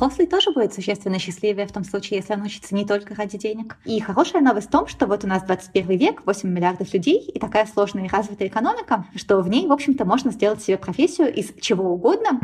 Взрослый тоже будет существенно счастливее в том случае, если он учится не только ради денег. И хорошая новость в том, что вот у нас 21 век, 8 миллиардов людей и такая сложная и развитая экономика, что в ней, в общем-то, можно сделать себе профессию из чего угодно.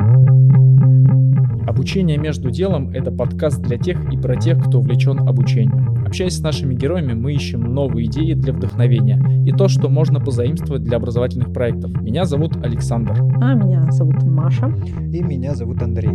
Обучение между делом – это подкаст для тех и про тех, кто увлечен обучением. Общаясь с нашими героями, мы ищем новые идеи для вдохновения и то, что можно позаимствовать для образовательных проектов. Меня зовут Александр. А меня зовут Маша. И меня зовут Андрей.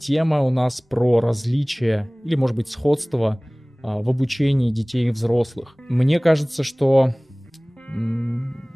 Тема у нас про различия или, может быть, сходство а, в обучении детей и взрослых. Мне кажется, что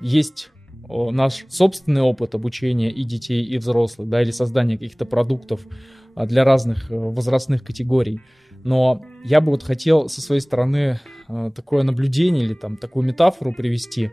есть наш собственный опыт обучения и детей, и взрослых, да, или создания каких-то продуктов а, для разных э, возрастных категорий. Но я бы вот хотел со своей стороны э, такое наблюдение или там такую метафору привести.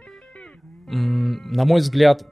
На мой взгляд,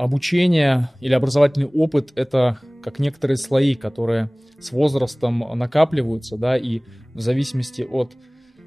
обучение или образовательный опыт — это как некоторые слои, которые с возрастом накапливаются, да, и в зависимости от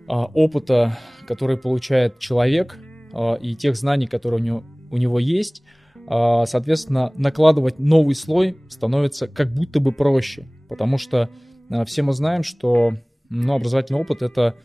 а, опыта, который получает человек, а, и тех знаний, которые у него, у него есть, а, соответственно, накладывать новый слой становится как будто бы проще, потому что а, все мы знаем, что ну, образовательный опыт — это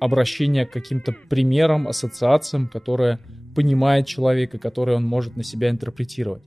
обращение к каким-то примерам, ассоциациям, которые понимает человека, которые он может на себя интерпретировать.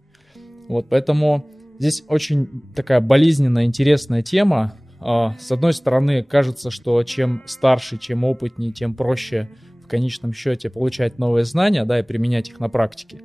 Вот, поэтому здесь очень такая болезненная, интересная тема. А, с одной стороны, кажется, что чем старше, чем опытнее, тем проще в конечном счете получать новые знания, да, и применять их на практике.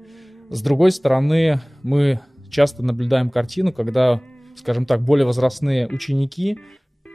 С другой стороны, мы часто наблюдаем картину, когда, скажем так, более возрастные ученики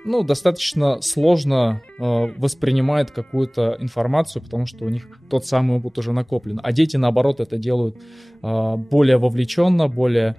ну, достаточно сложно э, воспринимают какую-то информацию, потому что у них тот самый опыт уже накоплен. А дети, наоборот, это делают э, более вовлеченно, более,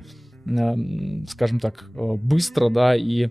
э, скажем так, э, быстро, да, и э,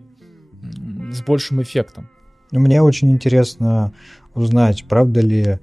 с большим эффектом. Мне очень интересно узнать, правда ли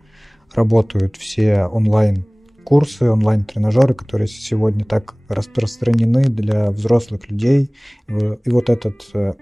работают все онлайн курсы, онлайн-тренажеры, которые сегодня так распространены для взрослых людей. И вот этот э,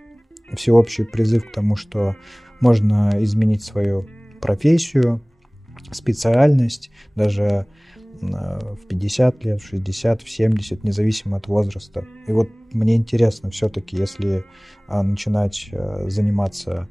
всеобщий призыв к тому, что можно изменить свою профессию, специальность, даже э, в 50 лет, в 60, в 70, независимо от возраста. И вот мне интересно все-таки, если а, начинать э, заниматься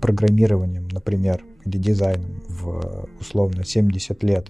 программированием, например, или дизайном в условно 70 лет,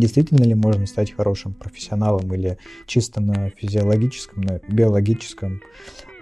действительно ли можно стать хорошим профессионалом или чисто на физиологическом, на биологическом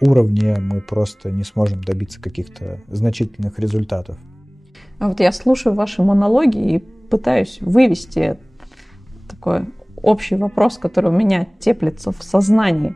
уровне мы просто не сможем добиться каких-то значительных результатов. А вот я слушаю ваши монологи и пытаюсь вывести такой общий вопрос, который у меня теплится в сознании.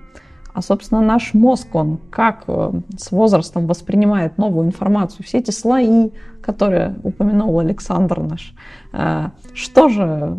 А, собственно, наш мозг, он как э, с возрастом воспринимает новую информацию, все эти слои, которые упомянул Александр наш, э, что же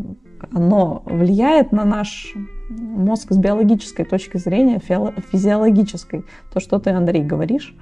оно влияет на наш мозг с биологической точки зрения, физиологической. То, что ты, Андрей, говоришь,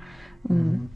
mm-hmm.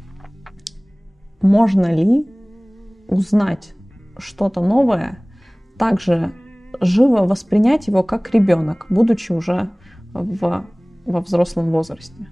можно ли узнать что-то новое, также живо воспринять его как ребенок, будучи уже в, во взрослом возрасте?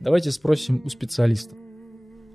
Давайте спросим у специалиста.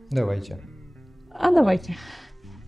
Давайте. А давайте.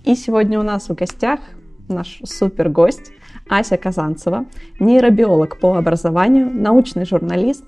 И сегодня у нас в гостях наш супер гость Ася Казанцева, нейробиолог по образованию, научный журналист,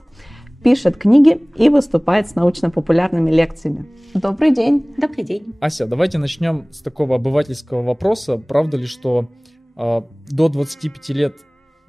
пишет книги и выступает с научно-популярными лекциями. Добрый день. Добрый день. Ася, давайте начнем с такого обывательского вопроса. Правда ли, что э, до 25 лет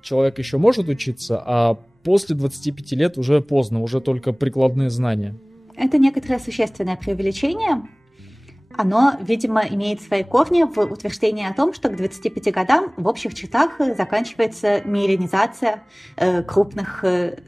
человек еще может учиться, а после 25 лет уже поздно, уже только прикладные знания? Это некоторое существенное преувеличение оно, видимо, имеет свои корни в утверждении о том, что к 25 годам в общих чертах заканчивается миелинизация э, крупных э,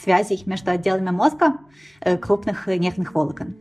связей между отделами мозга, э, крупных нервных волокон.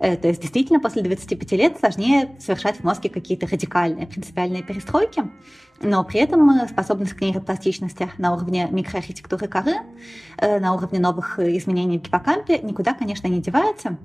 То есть действительно после 25 лет сложнее совершать в мозге какие-то радикальные, принципиальные перестройки, но при этом э, способность к нейропластичности на уровне микроархитектуры коры, э, на уровне новых изменений в гиппокампе никуда, конечно, не девается.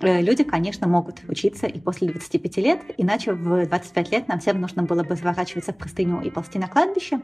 Люди, конечно, могут учиться и после 25 лет, иначе в 25 лет нам всем нужно было бы заворачиваться в простыню и ползти на кладбище.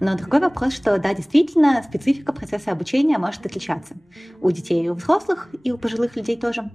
Но другой вопрос, что да, действительно, специфика процесса обучения может отличаться у детей и у взрослых, и у пожилых людей тоже.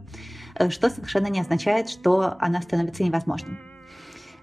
Э, что совершенно не означает, что она становится невозможной.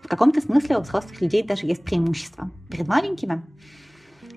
В каком-то смысле у взрослых людей даже есть преимущество перед маленькими,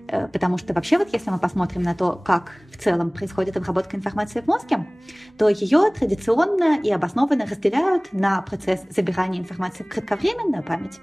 Э, потому что вообще вот если мы посмотрим на то, как в целом происходит обработка информации в мозге, то ее традиционно и обоснованно разделяют на процесс забирания информации в кратковременную память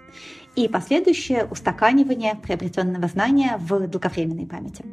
и последующее устаканивание приобретенного знания в долговременной памяти.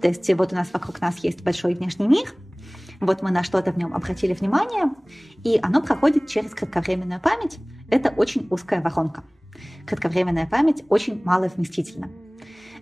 То есть вот у нас вокруг нас есть большой внешний мир, вот мы на что-то в нем обратили внимание, и оно проходит через кратковременную память. Это очень узкая воронка. Кратковременная память очень маловместительна.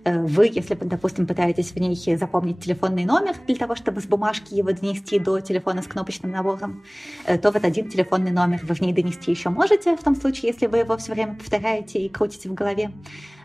Э, вы, если, допустим, пытаетесь в ней запомнить телефонный номер для того, чтобы с бумажки его донести до телефона с кнопочным набором, э, то вот один телефонный номер вы в ней донести еще можете, в том случае, если вы его все время повторяете и крутите в голове.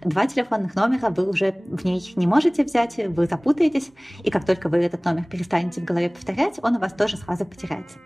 Два телефонных номера вы уже в ней не можете взять, вы запутаетесь, и как только вы этот номер перестанете в голове повторять, он у вас тоже сразу потеряется.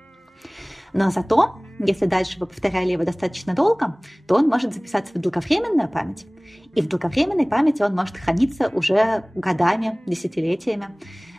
Но зато, если дальше вы повторяли его достаточно долго, то он может записаться в долговременную память. И в долговременной памяти он может храниться уже годами, десятилетиями.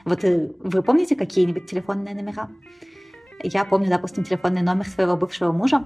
Вот э, вы помните какие-нибудь телефонные номера? Я помню, допустим, телефонный номер своего бывшего мужа.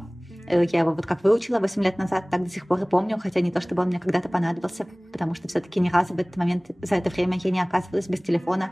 Э, я его вот как выучила 8 лет назад, так до сих пор и помню, хотя не то, чтобы он мне когда-то понадобился, потому что все-таки ни разу в этот момент за это время я не оказывалась без телефона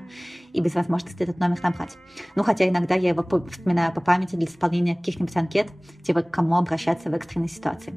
и без возможности этот номер набрать. Ну, хотя иногда я его вспоминаю по памяти для заполнения каких-нибудь анкет, типа к кому обращаться в экстренной ситуации.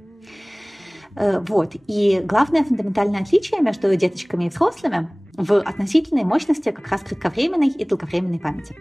Э, вот. И главное фундаментальное отличие между деточками и взрослыми в относительной мощности как раз кратковременной и долговременной памяти.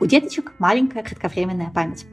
У деточек маленькая кратковременная память,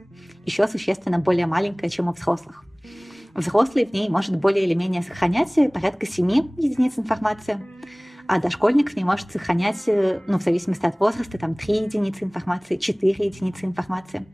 еще существенно более маленькая, чем у взрослых. Взрослый в ней может более или менее сохранять порядка 7 единиц информации, а дошкольник в ней может сохранять, э, ну, в зависимости от возраста, там 3 единицы информации, 4 единицы информации.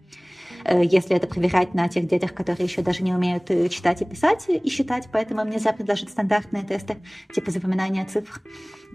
Э, если это проверять на тех детях, которые еще даже не умеют э, читать и писать и считать, поэтому им нельзя предложить стандартные тесты типа запоминания цифр,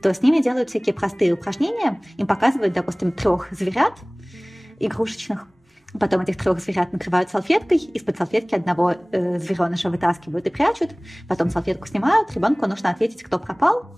то с ними делают всякие простые упражнения. Им показывают, допустим, трех зверят игрушечных, Потом этих трех зверят накрывают салфеткой, из-под салфетки одного э, звереныша вытаскивают и прячут, потом салфетку снимают, ребенку нужно ответить, кто пропал.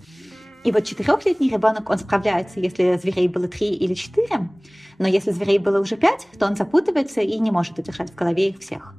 И вот четырехлетний ребенок, он справляется, если зверей было три или четыре, но если зверей было уже пять, то он запутывается и не может удержать в голове их всех.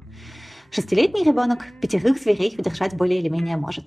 Шестилетний ребенок пятерых зверей удержать более или менее может.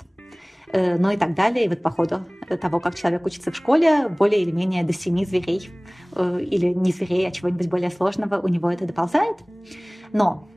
Э, ну и так далее. И вот по ходу того, как человек учится в школе, более или менее до семи зверей э, или не зверей, а чего-нибудь более сложного у него это доползает. Но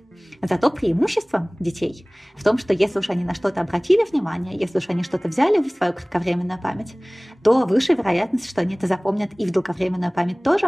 Зато преимущество детей в том, что если уж они на что-то обратили внимание, если уж они что-то взяли в свою кратковременную память, то выше вероятность, что они это запомнят и в долговременную память тоже.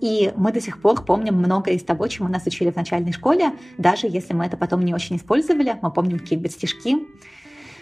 И мы до сих пор помним многое из того, чему нас учили в начальной школе, даже если мы это потом не очень использовали. Мы помним какие-нибудь стишки, э,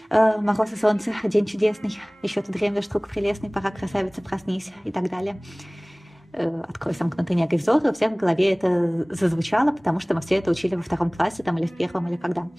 «Мороз и солнце, день чудесный», «Еще ты дремлешь, друг прелестный, пора красавица, проснись» и так далее. Э, «Открой сомкнутый негой взор», и у всех в голове это зазвучало, потому что мы все это учили во втором классе там, или в первом, или когда.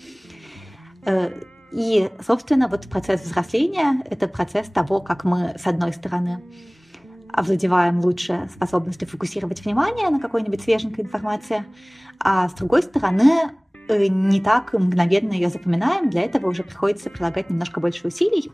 Э, и, собственно, вот процесс взросления — это процесс того, как мы, с одной стороны, овладеваем лучше способностью фокусировать внимание на какой-нибудь свеженькой информации, а с другой стороны, э, не так мгновенно ее запоминаем, для этого уже приходится прилагать немножко больше усилий,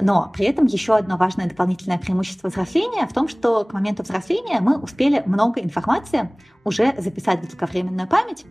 но при этом еще одно важное дополнительное преимущество взросления в том, что к моменту взросления мы успели много информации уже записать в долговременную память,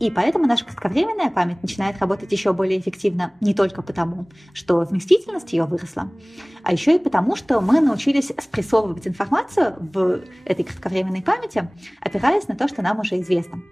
и поэтому наша кратковременная память начинает работать еще более эффективно не только потому, что вместительность ее выросла, а еще и потому, что мы научились спрессовывать информацию в этой кратковременной памяти, опираясь на то, что нам уже известно.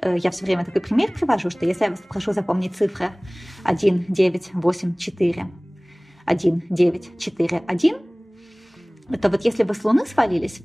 Э, я все время такой пример привожу, что если я вас попрошу запомнить цифры 1, 9, 8, 4, 1, 9, 4, 1, то вот если вы с Луны свалились,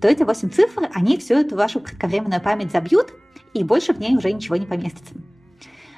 то эти 8 цифр, они всю эту вашу кратковременную память забьют, и больше в ней уже ничего не поместится.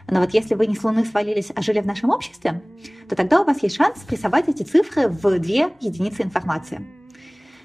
Но вот если вы не с Луны свалились, а жили в нашем обществе, то тогда у вас есть шанс прессовать эти цифры в две единицы информации.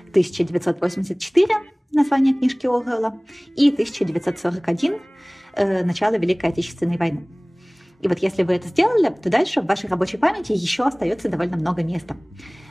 1984, название книжки Оруэлла, и 1941, э, начало Великой Отечественной войны. И вот если вы это сделали, то дальше в вашей рабочей памяти еще остается довольно много места,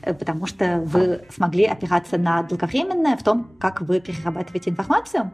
э, потому что вы смогли опираться на долговременное в том, как вы перерабатываете информацию.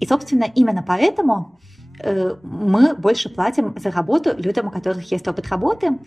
И, собственно, именно поэтому э, мы больше платим за работу людям, у которых есть опыт работы,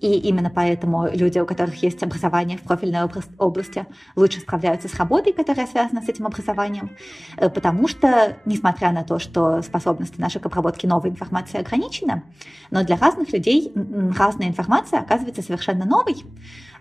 И именно поэтому люди, у которых есть образование в профильной области, лучше справляются с работой, которая связана с этим образованием, э, потому что, несмотря на то, что способности нашей к обработке новой информации ограничены, но для разных людей разная информация оказывается совершенно новой.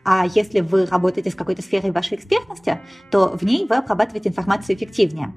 А если вы работаете с какой-то сферой вашей экспертности, то в ней вы обрабатываете информацию эффективнее,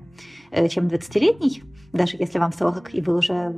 э, чем 20-летний, даже если вам 40, и вы уже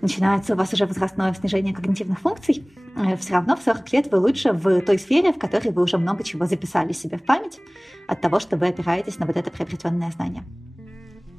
начинается у вас уже возрастное снижение когнитивных функций, э, все равно в 40 лет вы лучше в той сфере, в которой вы уже много чего записали себе в память от того, что вы опираетесь на вот это приобретенное знание.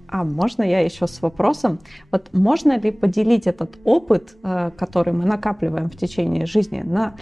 А можно я еще с вопросом? Вот можно ли поделить этот опыт, э, который мы накапливаем в течение жизни, на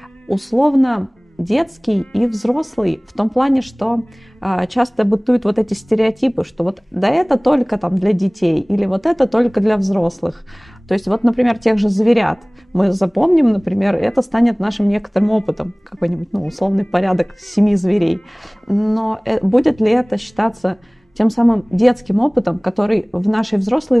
условно детский и взрослый в том плане, что э, часто бытуют вот эти стереотипы, что вот да это только там для детей или вот это только для взрослых. То есть вот, например, тех же зверят мы запомним, например, это станет нашим некоторым опытом, какой-нибудь ну, условный порядок семи зверей. Но э, будет ли это считаться тем самым детским опытом, который в нашей взрослой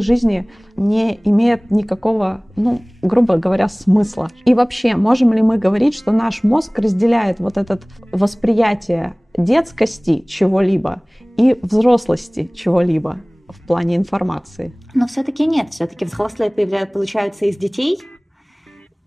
жизни не имеет никакого, ну, грубо говоря, смысла. И вообще, можем ли мы говорить, что наш мозг разделяет вот это восприятие детскости чего-либо и взрослости чего-либо? в плане информации. Но все-таки нет, все-таки взрослые получаются из детей,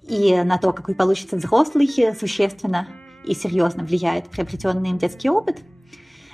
и на то, какой получится взрослый, существенно и серьезно влияет приобретенный им детский опыт.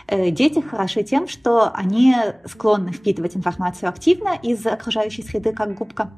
Э, дети хороши тем, что они склонны впитывать информацию активно из окружающей среды, как губка,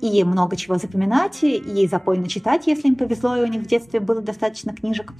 и много чего запоминать, и запойно читать, если им повезло, и у них в детстве было достаточно книжек.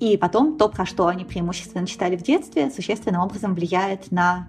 И потом то, про что они преимущественно читали в детстве, существенным образом влияет на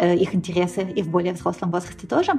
Э, их интересы и в более взрослом возрасте тоже.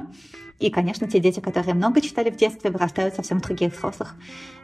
И, конечно, те дети, которые много читали в детстве, вырастают совсем других взрослых,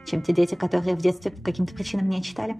чем те дети, которые в детстве по каким-то причинам не читали.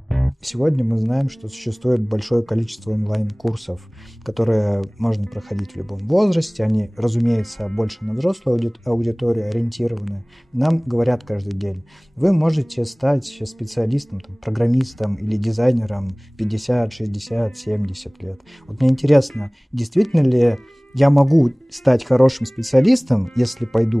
Сегодня мы знаем, что существует большое количество онлайн-курсов, которые можно проходить в любом возрасте. Они, разумеется, больше на взрослую аудиторию ориентированы. Нам говорят каждый день, вы можете стать специалистом, там, программистом или дизайнером 50, 60, 70 лет. Вот мне интересно, действительно ли я могу стать хорошим специалистом, если пойду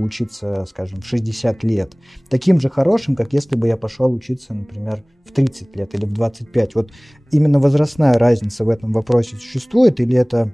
учиться, скажем, в 60 лет, таким же хорошим, как если бы я пошел учиться, например, в 30 лет или в 25. Вот именно возрастная разница в этом вопросе существует, или это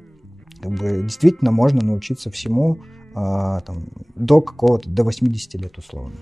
как бы, действительно можно научиться всему а, там, до какого-то, до 80 лет условно?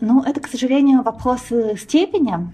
Ну, это, к сожалению, вопрос степени,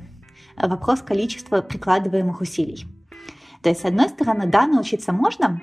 вопрос количества прикладываемых усилий. То есть, с одной стороны, да, научиться можно,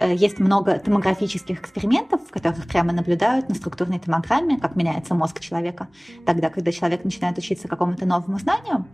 есть много томографических экспериментов, в которых прямо наблюдают на структурной томограмме, как меняется мозг человека, тогда, когда человек начинает учиться какому-то новому знанию.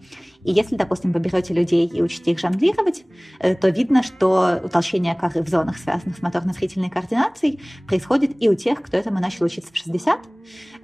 И если, допустим, вы берете людей и учите их жонглировать, э, то видно, что утолщение коры в зонах, связанных с моторно-зрительной координацией, происходит и у тех, кто этому начал учиться в 60,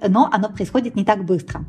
но оно происходит не так быстро,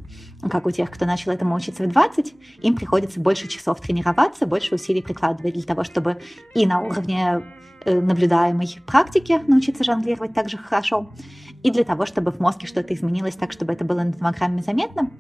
как у тех, кто начал этому учиться в 20. Им приходится больше часов тренироваться, больше усилий прикладывать для того, чтобы и на уровне Э, наблюдаемой практике научиться жонглировать так же хорошо, и для того, чтобы в мозге что-то изменилось так, чтобы это было на томограмме заметно.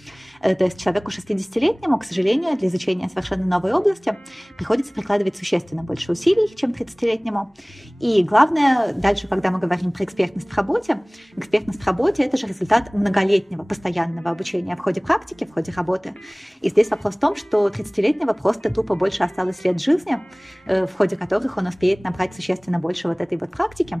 Э, то есть человеку 60-летнему, к сожалению, для изучения совершенно новой области приходится прикладывать существенно больше усилий, чем 30-летнему. И главное, дальше, когда мы говорим про экспертность в работе, экспертность в работе — это же результат многолетнего постоянного обучения в ходе практики, в ходе работы. И здесь вопрос в том, что 30-летнего просто тупо больше осталось лет жизни, э, в ходе которых он успеет набрать существенно больше вот этой вот практики.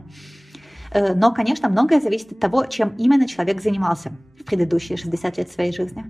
Э, но, конечно, многое зависит от того, чем именно человек занимался в предыдущие 60 лет своей жизни.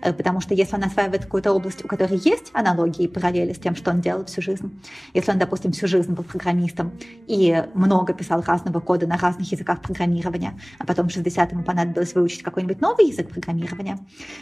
Э, потому что если он осваивает какую-то область, у которой есть аналогии и параллели с тем, что он делал всю жизнь, если он, допустим, всю жизнь был программистом и много писал разного кода на разных языках программирования, а потом в 60 ему понадобилось выучить какой-нибудь новый язык программирования,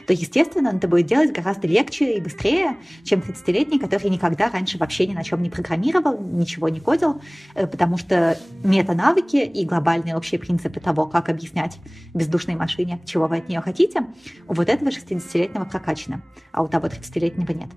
то, естественно, он это будет делать гораздо легче и быстрее, чем 30-летний, который никогда раньше вообще ни на чем не программировал, ничего не кодил, э, потому что мета-навыки и глобальные глобальные общие принципы того, как объяснять бездушной машине, чего вы от нее хотите, у вот этого 60-летнего прокачано, а у того 30-летнего нет.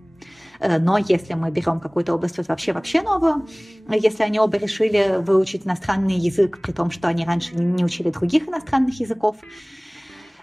Э, но если мы берем какую-то область вот вообще-вообще новую, если они оба решили выучить иностранный язык, при том, что они раньше не учили других иностранных языков,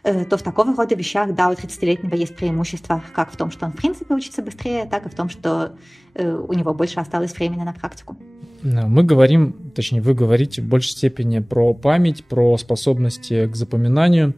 то в такого рода вещах, да, у 30-летнего есть преимущество как в том, что он в принципе учится быстрее, так и в том, что э, у него больше осталось времени на практику. Мы говорим, точнее, вы говорите в большей степени про память, про способности к запоминанию.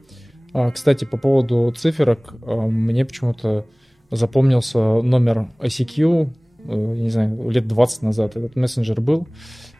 А, кстати, по поводу циферок, а, мне почему-то запомнился номер ICQ, э, не знаю, лет 20 назад этот мессенджер был,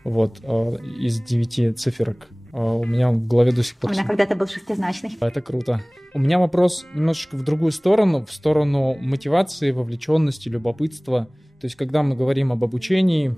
вот, а, из 9 циферок. У меня он в голове до сих пор. У меня когда-то был шестизначный. Это круто. У меня вопрос немножечко в другую сторону, в сторону мотивации, вовлеченности, любопытства. То есть, когда мы говорим об обучении,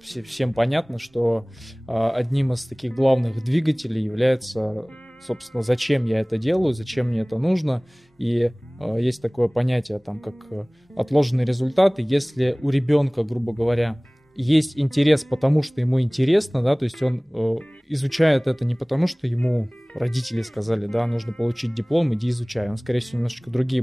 всем понятно, что одним из таких главных двигателей является собственно, зачем я это делаю, зачем мне это нужно. И э, есть такое понятие, там, как э, отложенные результаты. Если у ребенка, грубо говоря, есть интерес, потому что ему интересно, да, то есть он э, изучает это не потому, что ему родители сказали, да, нужно получить диплом, иди изучай. Он, скорее всего, немножечко другие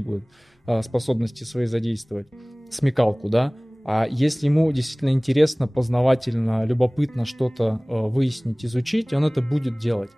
будут э, способности свои задействовать, смекалку, да. А если ему действительно интересно, познавательно, любопытно что-то э, выяснить, изучить, он это будет делать.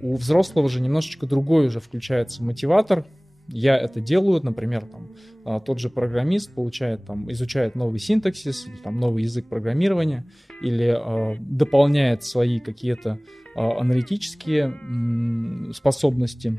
У взрослого же немножечко другой уже включается мотиватор. Я это делаю, например, там, а, тот же программист получает, там, изучает новый синтаксис, там, новый язык программирования, или э, дополняет свои какие-то э, аналитические м, способности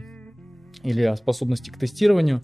или способности к тестированию,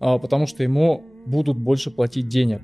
э, потому что ему будут больше платить денег.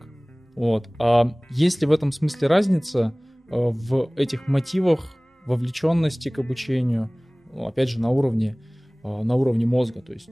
Вот. А есть ли в этом смысле разница э, в этих мотивах вовлеченности к обучению, опять же, на уровне, а, на уровне мозга. То есть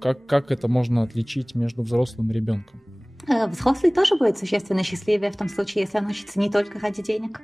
как, как это можно отличить между взрослым и ребенком? Э, взрослый тоже будет существенно счастливее в том случае, если он учится не только ради денег,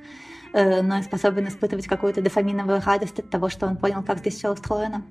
э, но и способен испытывать какую-то дофаминовую радость от того, что он понял, как здесь все устроено.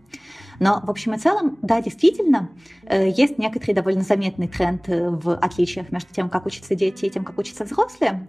Но в общем и целом, да, действительно, э, есть некоторый довольно заметный тренд в отличиях между тем, как учатся дети и тем, как учатся взрослые,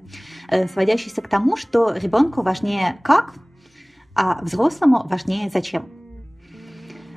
сводящийся к тому, что ребенку важнее как, а взрослому важнее зачем.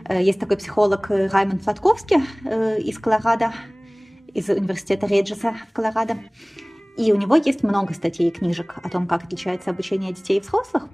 Э, есть такой психолог э, Раймонд Флатковский э, из Колорадо, из университета Реджеса в Колорадо. И у него есть много статей и книжек о том, как отличается обучение детей и взрослых.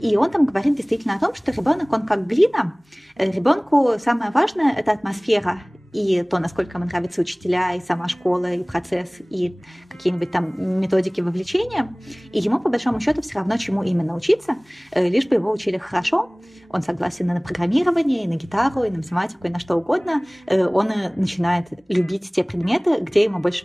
И он там говорит действительно о том, что ребенок, он как глина. Ребенку самое важное – это атмосфера и то, насколько ему нравятся учителя, и сама школа, и процесс, и какие-нибудь там методики вовлечения. И ему, по большому счету, все равно, чему именно учиться, э, лишь бы его учили хорошо. Он согласен и на программирование, и на гитару, и на математику, и на что угодно. Э, он начинает любить те предметы, где ему больше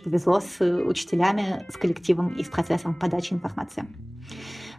повезло с учителями, с коллективом и с процессом подачи информации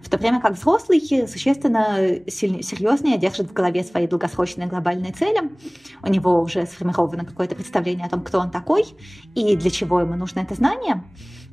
в то время как взрослый существенно серьезнее держит в голове свои долгосрочные глобальные цели. У него уже сформировано какое-то представление о том, кто он такой и для чего ему нужно это знание.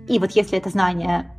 И вот если это знание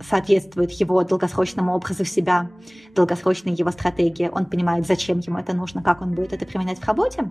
соответствует его долгосрочному образу себя, долгосрочной его стратегии, он понимает, зачем ему это нужно, как он будет это применять в работе,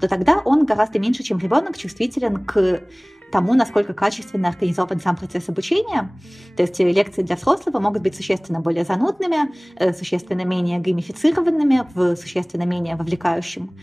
то тогда он гораздо меньше, чем ребенок, чувствителен к тому, насколько качественно организован сам процесс обучения. То есть э, лекции для взрослого могут быть существенно более занудными, э, существенно менее геймифицированными, в существенно менее вовлекающем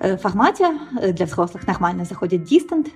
э, формате. Для взрослых нормально заходит дистант,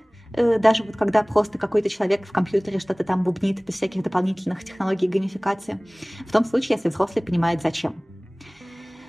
даже вот когда просто какой-то человек в компьютере что-то там бубнит без всяких дополнительных технологий геймификации. В том случае, если взрослый понимает, зачем.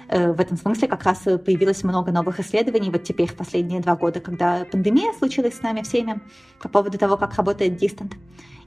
Э, в этом смысле как раз появилось много новых исследований вот теперь в последние два года, когда пандемия случилась с нами всеми по поводу того, как работает дистант.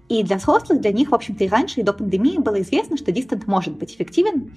И для взрослых, для них, в общем-то, и раньше, и до пандемии было известно, что дистант может быть эффективен,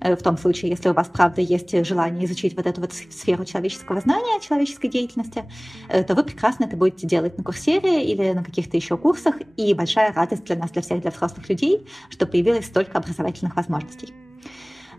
э, в том случае, если у вас, правда, есть желание изучить вот эту вот сферу человеческого знания, человеческой деятельности, э, то вы прекрасно это будете делать на курсере или на каких-то еще курсах, и большая радость для нас, для всех, для взрослых людей, что появилось столько образовательных возможностей.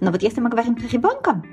Но вот если мы говорим про ребенка,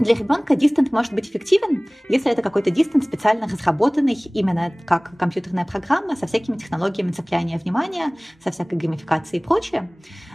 для ребенка дистант может быть эффективен, если это какой-то дистант специально разработанный именно как компьютерная программа со всякими технологиями цепляния внимания, со всякой геймификацией и прочее.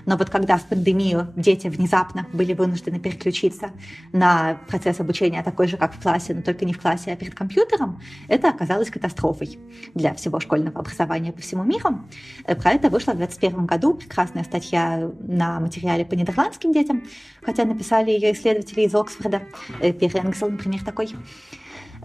Но вот когда в пандемию дети внезапно были вынуждены переключиться на процесс обучения такой же, как в классе, но только не в классе, а перед компьютером, это оказалось катастрофой для всего школьного образования по всему миру. Про это вышла в 2021 году прекрасная статья на материале по нидерландским детям, хотя написали ее исследователи из Оксфорда. Э, Пьер Энгсел, например, такой.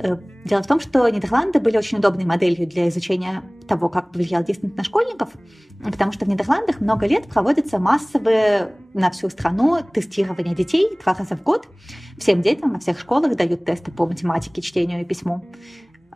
Э, дело в том, что Нидерланды были очень удобной моделью для изучения того, как повлиял дистант на школьников, потому что в Нидерландах много лет проводятся массовые на всю страну тестирования детей два раза в год. Всем детям во всех школах дают тесты по математике, чтению и письму.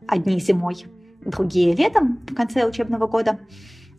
Одни зимой, другие летом, в конце учебного года.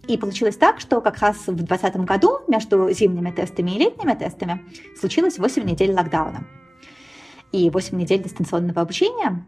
И получилось так, что как раз в 2020 году между зимними тестами и летними тестами случилось 8 недель локдауна и 8 недель дистанционного обучения.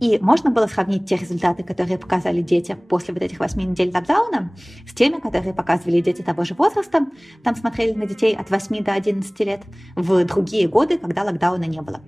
И можно было сравнить те результаты, которые показали дети после вот этих 8 недель локдауна, с теми, которые показывали дети того же возраста. Там смотрели на детей от 8 до 11 лет в другие годы, когда локдауна не было.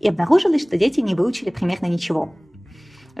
И обнаружилось, что дети не выучили примерно ничего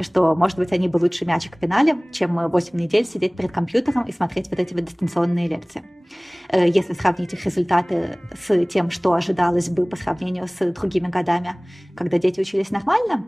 что, может быть, они бы лучше мячик пинали, чем 8 недель сидеть перед компьютером и смотреть вот эти вот дистанционные лекции. Э, если сравнить их результаты с тем, что ожидалось бы по сравнению с другими годами, когда дети учились нормально,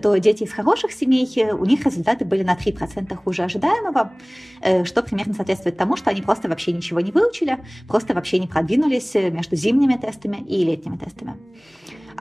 то дети из хороших семей, у них результаты были на 3% хуже ожидаемого, э, что примерно соответствует тому, что они просто вообще ничего не выучили, просто вообще не продвинулись между зимними тестами и летними тестами.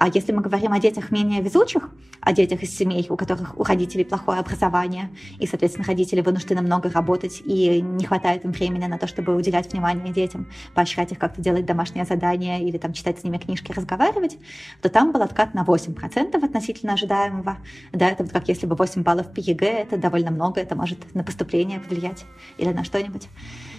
А если мы говорим о детях менее везучих, о детях из семей, у которых у родителей плохое образование, и, соответственно, родители вынуждены много работать, и не хватает им времени на то, чтобы уделять внимание детям, поощрять их как-то делать домашнее задание или там читать с ними книжки, разговаривать, то там был откат на 8% относительно ожидаемого. Да, это вот как если бы 8 баллов по ЕГЭ, это довольно много, это может на поступление повлиять или на что-нибудь.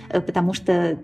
Э, потому что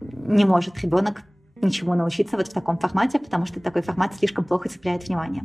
не может ребенок ничему научиться вот в таком формате, потому что такой формат слишком плохо цепляет внимание.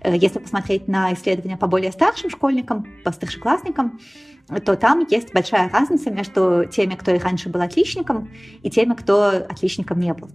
Э, если посмотреть на исследования по более старшим школьникам, по старшеклассникам, то там есть большая разница между теми, кто и раньше был отличником, и теми, кто отличником не был.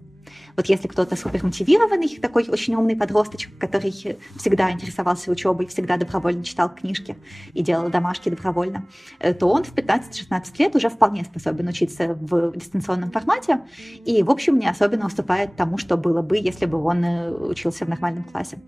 Вот если кто-то супермотивированный, такой очень умный подросточек, который всегда интересовался учебой, всегда добровольно читал книжки и делал домашки добровольно, э, то он в 15-16 лет уже вполне способен учиться в дистанционном формате и, в общем, не особенно уступает тому, что было бы, если бы он э, учился в нормальном классе.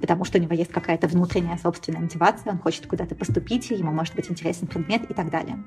Потому что у него есть какая-то внутренняя собственная мотивация, он хочет куда-то поступить, ему может быть интересен предмет и так далее.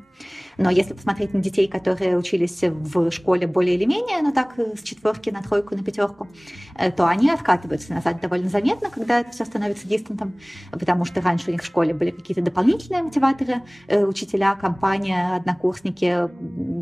Но если посмотреть на детей, которые учились в школе более или менее, ну так, э, с четверки на тройку, на пятерку, э, то они откатываются назад довольно заметно, когда это все становится дистантом, потому что раньше у них в школе были какие-то дополнительные мотиваторы, э, учителя, компания, однокурсники,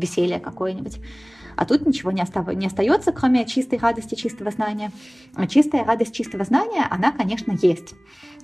веселье какое-нибудь. А тут ничего не, остав... не остается, кроме чистой радости, чистого знания. Чистая радость чистого знания, она, конечно, есть.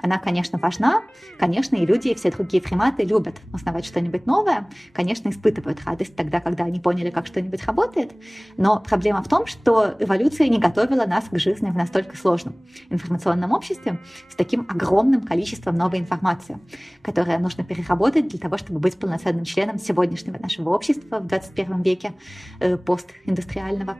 Она, конечно, важна. Конечно, и люди, и все другие приматы любят узнавать что-нибудь новое. Конечно, испытывают радость тогда, когда они поняли, как что-нибудь работает. Но проблема в том, что эволюция не готовила нас к жизни в настолько сложном информационном обществе с таким огромным количеством новой информации, которая нужно переработать для того, чтобы быть полноценным членом сегодняшнего нашего общества в 21 веке э, постиндустриального.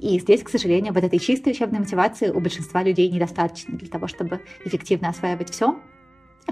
И здесь, к сожалению, вот этой чистой учебной мотивации у большинства людей недостаточно для того, чтобы эффективно осваивать все.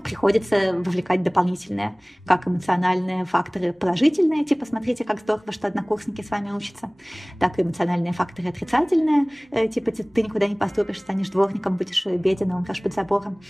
Приходится вовлекать дополнительные, как эмоциональные факторы положительные, типа смотрите, как здорово, что однокурсники с вами учатся, так и эмоциональные факторы отрицательные, э, типа ты никуда не поступишь, станешь дворником, будешь беден, умрешь под забором.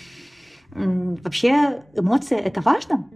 Вообще эмоции — это важно,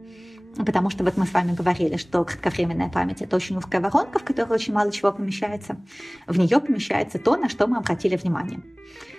Потому что вот мы с вами говорили, что кратковременная память — это очень узкая воронка, в которой очень мало чего помещается. В нее помещается то, на что мы обратили внимание.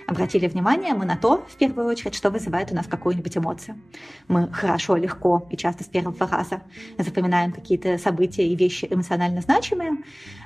Обратили внимание мы на то, в первую очередь, что вызывает у нас какую-нибудь эмоцию. Мы хорошо, легко и часто с первого раза запоминаем какие-то события и вещи эмоционально значимые.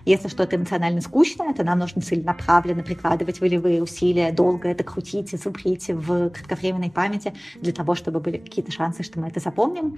Если что-то эмоционально скучное, то нам нужно целенаправленно прикладывать волевые усилия, долго это крутить и зубрить в кратковременной памяти для того, чтобы были какие-то шансы, что мы это запомним.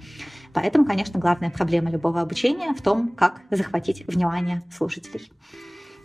Поэтому, конечно, главная проблема любого обучения в том, как захватить внимание слушателей.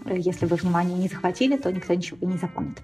Если вы внимание не захватили, то никто ничего не запомнит.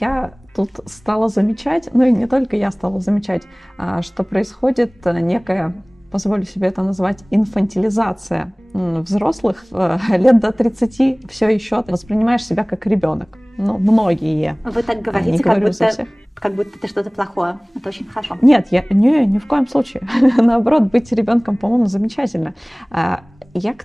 Я тут стала замечать, ну и не только я стала замечать, а, что происходит некая, позволю себе это назвать, инфантилизация взрослых э, лет до 30 все еще воспринимаешь себя как ребенок. Ну, многие. Вы так говорите, как, будто, как будто это что-то плохое. Это очень хорошо. Нет, я, не, ни в коем случае. Наоборот, быть ребенком, по-моему, замечательно. А, я к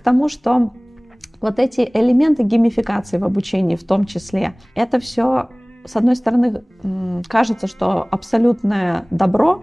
тому, что вот эти элементы геймификации в обучении в том числе, это все с одной стороны, кажется, что абсолютное добро,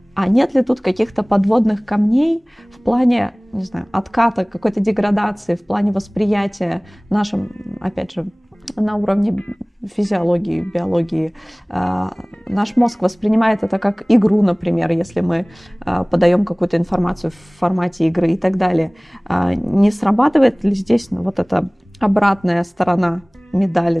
а нет ли тут каких-то подводных камней в плане, не знаю, отката, какой-то деградации, в плане восприятия нашим, опять же, на уровне физиологии, биологии. А, наш мозг воспринимает это как игру, например, если мы а, подаем какую-то информацию в формате игры и так далее. А, не срабатывает ли здесь ну, вот эта обратная сторона медали,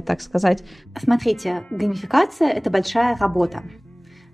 так сказать. Смотрите, геймификация — это большая работа.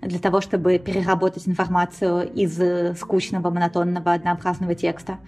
для того, чтобы переработать информацию из скучного, монотонного, однообразного текста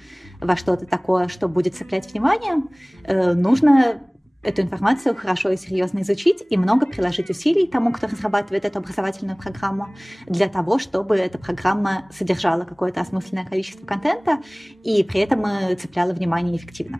во что-то такое, что будет цеплять внимание, э, нужно эту информацию хорошо и серьезно изучить и много приложить усилий тому, кто разрабатывает эту образовательную программу, для того, чтобы эта программа содержала какое-то осмысленное количество контента и при этом э, цепляла внимание эффективно.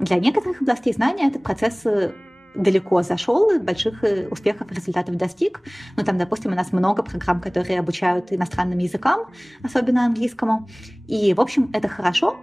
Для некоторых областей знания этот процесс э, далеко зашел, больших э, успехов и результатов достиг. Ну, там, допустим, у нас много программ, которые обучают иностранным языкам, особенно английскому. И, в общем, это хорошо,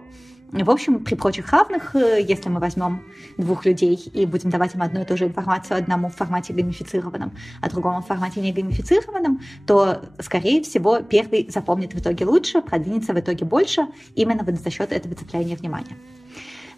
в общем, при прочих равных, э, если мы возьмем двух людей и будем давать им одну и ту же информацию, одному в формате геймифицированном, а другому в формате не геймифицированном, то, скорее всего, первый запомнит в итоге лучше, продвинется в итоге больше, именно вот за счет этого цепляния внимания.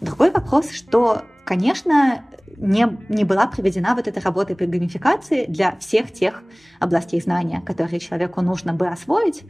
Другой вопрос, что, конечно, не, не была проведена вот эта работа по геймификации для всех тех областей знания, которые человеку нужно бы освоить,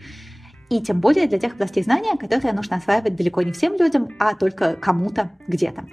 и тем более для тех областей знания, которые нужно осваивать далеко не всем людям, а только кому-то где-то.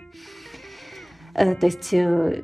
Э, то есть э,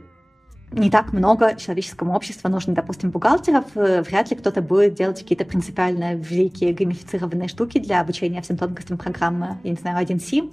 не так много человеческому обществу нужно, допустим, бухгалтеров, э, вряд ли кто-то будет делать какие-то принципиально великие геймифицированные штуки для обучения всем тонкостям программы, я не знаю, 1С,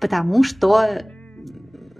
потому что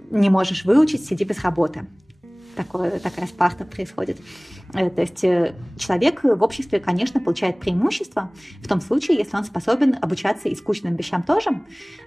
не можешь выучить, сиди без работы такое, такая спарта происходит. Э, то есть э, человек в обществе, конечно, получает преимущество в том случае, если он способен обучаться и скучным вещам тоже,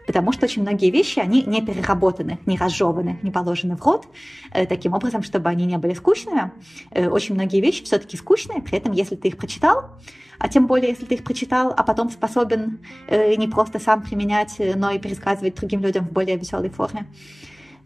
потому что очень многие вещи, они не переработаны, не разжеваны, не положены в рот, э, таким образом, чтобы они не были скучными. Очень многие вещи все-таки скучные, при этом, если ты их прочитал, а тем более, если ты их прочитал, а потом способен не просто сам применять, но и пересказывать другим людям в более веселой форме,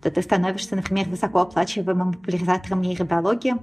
то ты становишься, например, высокооплачиваемым популяризатором нейробиологии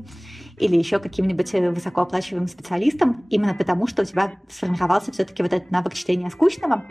или еще каким-нибудь э, высокооплачиваемым специалистом, именно потому, что у тебя сформировался все-таки вот этот навык чтения скучного.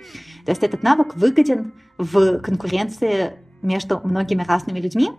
То есть этот навык выгоден в конкуренции между многими разными людьми.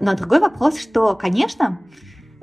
Но другой вопрос, что, конечно,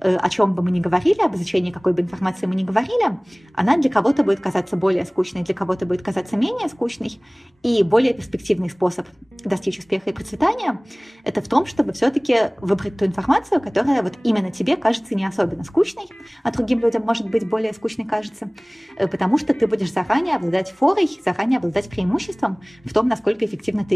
о чем бы мы ни говорили, об изучении какой бы информации мы ни говорили, она для кого-то будет казаться более скучной, для кого-то будет казаться менее скучной. И более перспективный способ достичь успеха и процветания — это в том, чтобы все-таки выбрать ту информацию, которая вот именно тебе кажется не особенно скучной, а другим людям может быть более скучной кажется, э, потому что ты будешь заранее обладать форой, заранее обладать преимуществом в том, насколько эффективно ты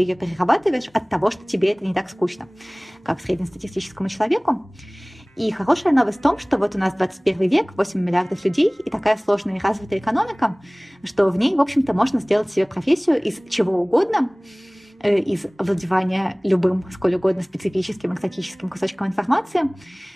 ее перерабатываешь от того, что тебе это не так скучно, как среднестатистическому человеку. И хорошая новость в том, что вот у нас 21 век, 8 миллиардов людей и такая сложная и развитая экономика, что в ней, в общем-то, можно сделать себе профессию из чего угодно, э, из владевания любым, сколь угодно специфическим, экзотическим кусочком информации.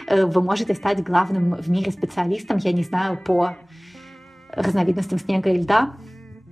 Э, вы можете стать главным в мире специалистом, я не знаю, по разновидностям снега и льда,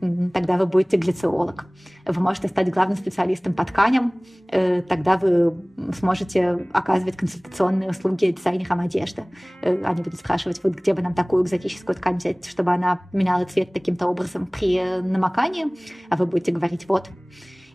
тогда вы будете глициолог. Вы можете стать главным специалистом по тканям, э, тогда вы сможете оказывать консультационные услуги дизайнерам одежды. Э, они будут спрашивать, вот где бы нам такую экзотическую ткань взять, чтобы она меняла цвет таким-то образом при намокании, а вы будете говорить, вот,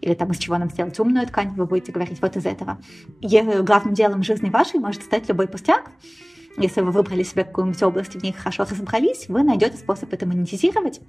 или там из чего нам сделать умную ткань, вы будете говорить вот из этого. И главным делом жизни вашей может стать любой пустяк, если вы выбрали себе какую-нибудь область и в ней хорошо разобрались, вы найдете способ это монетизировать.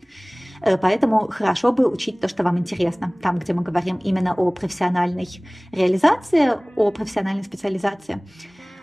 Э, поэтому хорошо бы учить то, что вам интересно. Там, где мы говорим именно о профессиональной реализации, о профессиональной специализации.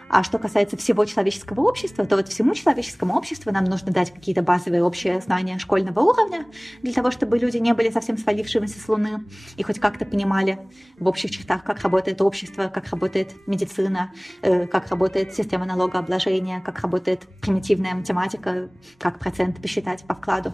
А что касается всего человеческого общества, то вот всему человеческому обществу нам нужно дать какие-то базовые общие знания школьного уровня, для того, чтобы люди не были совсем свалившимися с Луны и хоть как-то понимали в общих чертах, как работает общество, как работает медицина, э, как работает система налогообложения, как работает примитивная математика, как процент посчитать по вкладу.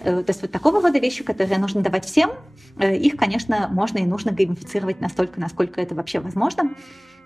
Э, то есть вот такого рода вещи, которые нужно давать всем, э, их, конечно, можно и нужно геймифицировать настолько, насколько это вообще возможно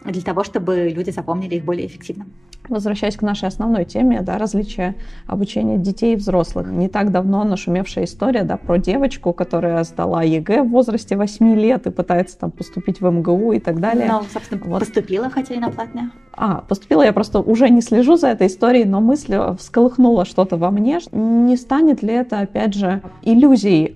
для того, чтобы люди запомнили их более эффективно. Возвращаясь к нашей основной теме, да, различия обучения детей и взрослых. Не так давно нашумевшая история да, про девочку, которая сдала ЕГЭ в возрасте 8 лет и пытается там поступить в МГУ и так далее. Ну, собственно, вот. поступила, хотя и на платное. А, поступила, я просто уже не слежу за этой историей, но мысль всколыхнула что-то во мне. Не станет ли это, опять же, иллюзией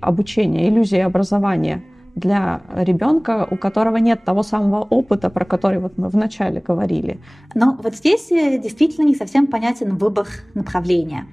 обучения, иллюзией образования? Для ребенка, у которого нет того самого опыта, про который вот мы вначале говорили. Но вот здесь э, действительно не совсем понятен выбор направления.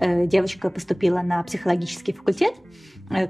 девочка поступила на психологический факультет,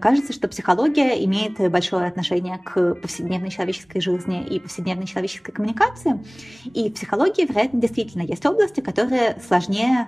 кажется, что психология имеет большое отношение к повседневной человеческой жизни и повседневной человеческой коммуникации. И в психологии, вероятно, действительно есть области, которые сложнее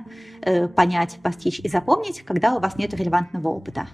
понять, постичь и запомнить, когда у вас нет релевантного опыта.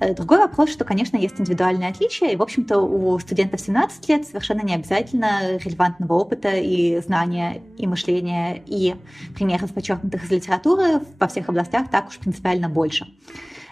Э, другой вопрос, что, конечно, есть индивидуальные отличия, и, в общем-то, у студентов 17 лет совершенно не обязательно релевантного опыта и знания, и мышления, и примеров, подчеркнутых из литературы во всех областях так уж принципиально больше.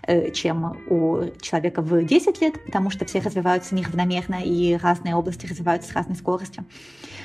Э, чем у человека в 10 лет, потому что все развиваются неравномерно и разные области развиваются с разной скоростью.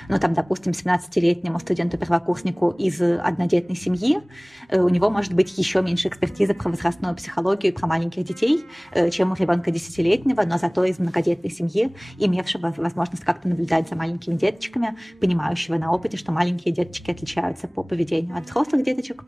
Ну, там, допустим, 17-летнему студенту-первокурснику из однодетной семьи э, у него может быть еще меньше экспертизы про возрастную психологию и про маленьких детей, э, чем у ребенка десятилетнего, но зато из многодетной семьи, имевшего возможность как-то наблюдать за маленькими деточками, понимающего на опыте, что маленькие деточки отличаются по поведению от взрослых деточек.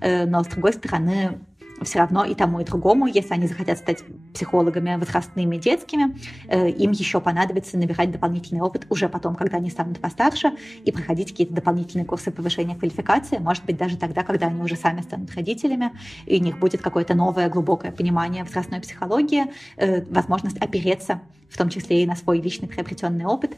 Но, с другой стороны, все равно и тому, и другому, если они захотят стать психологами возрастными, детскими, э, им еще понадобится набирать дополнительный опыт уже потом, когда они станут постарше, и проходить какие-то дополнительные курсы повышения квалификации, может быть, даже тогда, когда они уже сами станут родителями, и у них будет какое-то новое глубокое понимание возрастной психологии, э, возможность опереться, в том числе и на свой личный приобретенный опыт.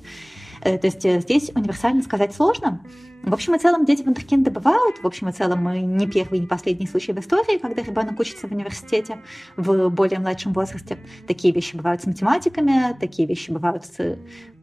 Э, то есть э, здесь универсально сказать сложно. В общем и целом дети вундеркинды бывают. В общем и целом мы не первый, не последний случай в истории, когда ребенок учится в университете в более младшем возрасте. Такие вещи бывают с математиками, такие вещи бывают с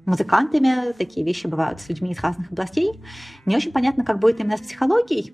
музыкантами, такие вещи бывают с людьми из разных областей. Не очень понятно, как будет именно с психологией.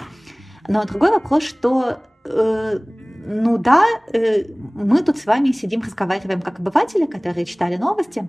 Но другой вопрос, что э, ну да, э, мы тут с вами сидим, разговариваем как обыватели, которые читали новости,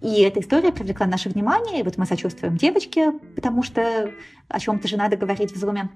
и эта история привлекла наше внимание, и вот мы сочувствуем девочке, потому что о чем-то же надо говорить в зуме,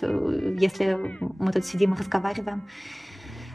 если мы тут сидим и разговариваем.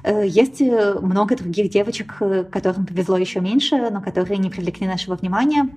Э, есть много других девочек, которым повезло еще меньше, но которые не привлекли нашего внимания.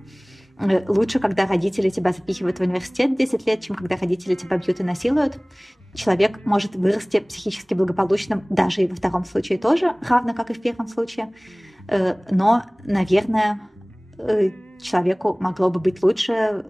Э, лучше, когда родители тебя запихивают в университет 10 лет, чем когда родители тебя бьют и насилуют. Человек может вырасти психически благополучным даже и во втором случае тоже, равно как и в первом случае. Э, но, наверное, э, человеку могло бы быть лучше,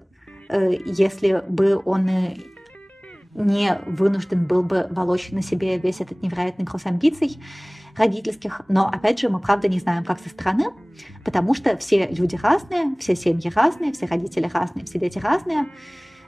если бы он не вынужден был бы волочь на себе весь этот невероятный груз амбиций, родительских, но, опять же, мы, правда, не знаем, как со стороны, потому что все люди разные, все семьи разные, все родители разные, все дети разные.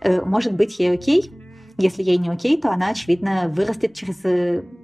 Э, может быть, ей окей, если ей не окей, то она, очевидно, вырастет через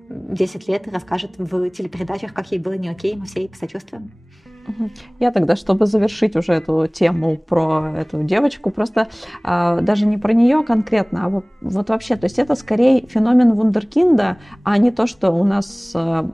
10 э, лет и расскажет в телепередачах, как ей было не окей, мы все ей посочувствуем. Я тогда, чтобы завершить уже эту тему про эту девочку, просто а, даже не про нее конкретно, а вот, вот вообще, то есть это скорее феномен вундеркинда, а не то, что у нас а,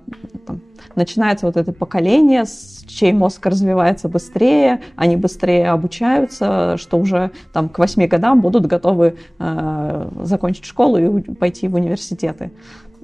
там, начинается вот это поколение, чей мозг развивается быстрее, они быстрее обучаются, что уже там к восьми годам будут готовы а, закончить школу и пойти в университеты.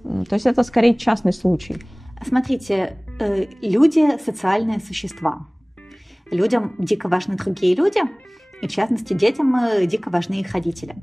То есть это скорее частный случай. Смотрите, э, люди – социальные существа. Людям дико важны другие люди, и в частности детям э, дико важны их родители.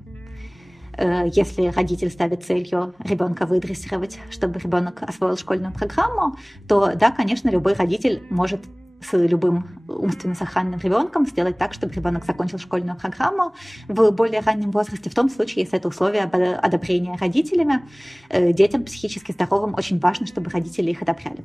Э, если родитель ставит целью ребенка выдрессировать, чтобы ребенок освоил школьную программу, то да, конечно, любой родитель может с любым умственно сохранным ребенком, сделать так, чтобы ребенок закончил школьную программу в более раннем возрасте, в том случае, если это условие одобрения родителями. Э, детям психически здоровым очень важно, чтобы родители их одобряли.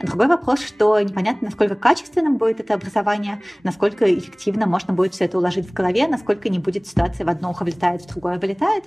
Другой вопрос, что непонятно, насколько качественным будет это образование, насколько эффективно можно будет все это уложить в голове, насколько не будет ситуация в одно ухо влетает, в другое вылетает.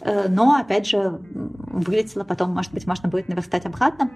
Э, но, опять же, вылетело, потом, может быть, можно будет наверстать обратно.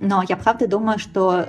Но я правда думаю, что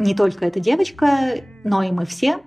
не только эта девочка, но и мы все.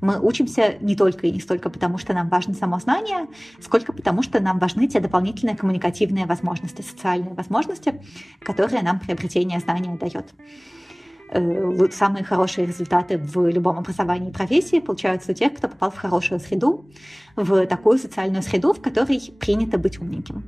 Мы учимся не только и не столько потому, что нам важно само знание, сколько потому, что нам важны те дополнительные коммуникативные возможности, социальные возможности, которые нам приобретение знания дает э, самые хорошие результаты в любом образовании и профессии получаются у тех, кто попал в хорошую среду, в такую социальную среду, в которой принято быть умненьким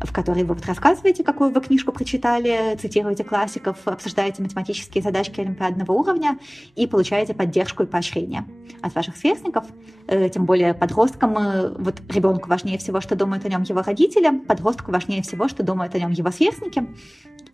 в которой вы вот рассказываете, какую вы книжку прочитали, цитируете классиков, обсуждаете математические задачки олимпиадного уровня и получаете поддержку и поощрение от ваших сверстников. Э, тем более подросткам, э, вот ребенку важнее всего, что думают о нем его родители, подростку важнее всего, что думают о нем его сверстники.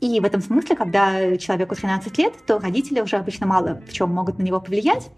И в этом смысле, когда человеку 13 лет, то родители уже обычно мало в чем могут на него повлиять.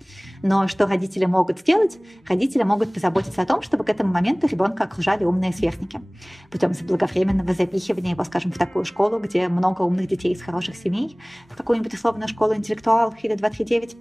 Но что родители могут сделать? Родители могут позаботиться о том, чтобы к этому моменту ребенка окружали умные сверстники. Путем заблаговременного запихивания его, скажем, в такую школу, где много умных детей из хороших семей, в какую-нибудь условную школу интеллектуалов или 239.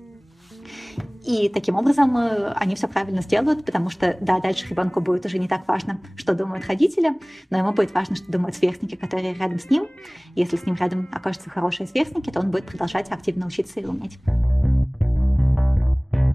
И таким образом э, они все правильно сделают, потому что, да, дальше ребенку будет уже не так важно, что думают родители, но ему будет важно, что думают сверстники, которые рядом с ним. Если с ним рядом окажутся хорошие сверстники, то он будет продолжать активно учиться и уметь.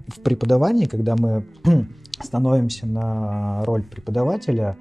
В преподавании, когда мы становимся на роль преподавателя,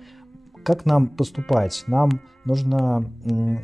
как нам поступать? Нам нужно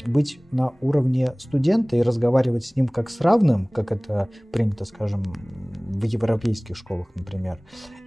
быть на уровне студента и разговаривать с ним как с равным, как это принято, скажем, в европейских школах, например.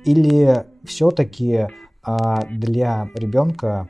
Или все-таки а, для ребенка,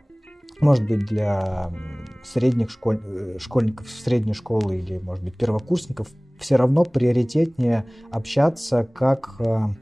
может быть, для средних школь... Э, школьников средней школы или, может быть, первокурсников, все равно приоритетнее общаться как а,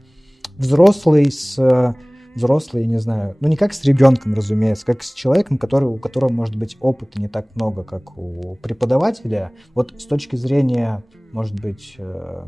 взрослый с взрослый, не знаю, ну не как с ребенком, разумеется, как с человеком, который, у которого может быть опыта не так много, как у преподавателя. Вот с точки зрения, может быть, э,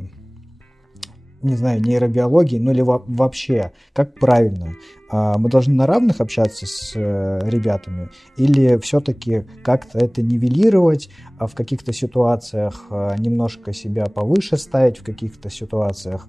не знаю, нейробиологии, ну или вообще, как правильно? А, мы должны на равных общаться с э, ребятами или все-таки как-то это нивелировать, а в каких-то ситуациях э, немножко себя повыше ставить, в каких-то ситуациях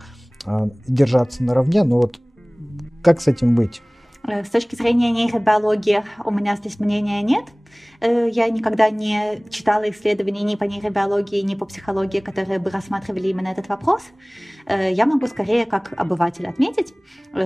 держаться наравне, но вот как с этим быть? Э, с точки зрения нейробиологии у меня здесь мнения нет. Э, я никогда не читала исследований ни по нейробиологии, ни по психологии, которые бы рассматривали именно этот вопрос. Э, я могу скорее как обыватель отметить,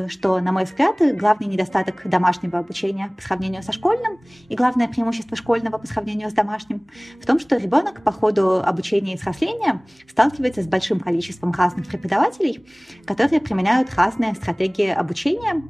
что, на мой взгляд, главный недостаток домашнего обучения по сравнению со школьным и главное преимущество школьного по сравнению с домашним в том, что ребенок по ходу обучения и взросления сталкивается с большим количеством разных преподавателей, которые применяют разные стратегии обучения,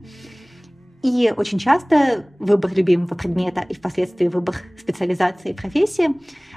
и очень часто выбор любимого предмета и впоследствии выбор специализации и профессии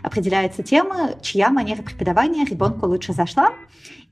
определяется тем, чья манера преподавания ребенку лучше зашла.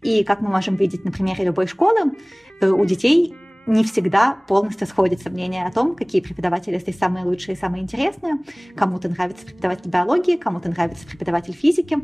И как мы можем видеть на примере любой школы, э, у детей не всегда полностью сходится мнение о том, какие преподаватели здесь самые лучшие и самые интересные. Кому-то нравится преподаватель биологии, кому-то нравится преподаватель физики.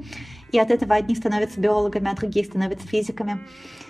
И от этого одни становятся биологами, а другие становятся физиками.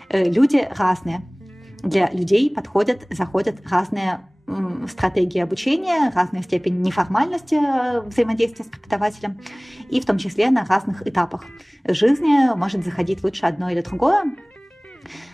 Э, люди разные. Для людей подходят, заходят разные стратегии обучения, разная степень неформальности э, взаимодействия с преподавателем, и в том числе на разных этапах жизни может заходить лучше одно или другое.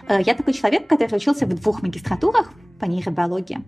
Э, я такой человек, который учился в двух магистратурах по нейробиологии.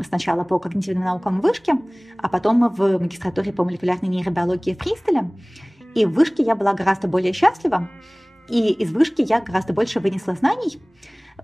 Сначала по когнитивным наукам в Вышке, а потом в магистратуре по молекулярной нейробиологии в Кристале. И в Вышке я была гораздо более счастлива, и из Вышки я гораздо больше вынесла знаний,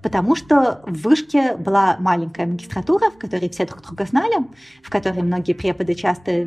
потому что в вышке была маленькая магистратура, в которой все друг друга знали, в которой многие преподы часто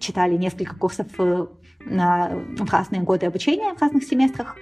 читали несколько курсов э, на, в разные годы обучения в разных семестрах.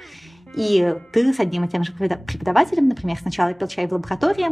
И ты с одним и тем же преподавателем, например, сначала пил чай в лаборатории,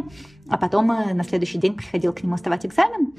а потом э, на следующий день приходил к нему сдавать экзамен.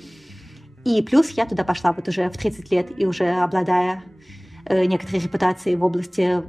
И плюс я туда пошла вот уже в 30 лет и уже обладая некоторые репутации в области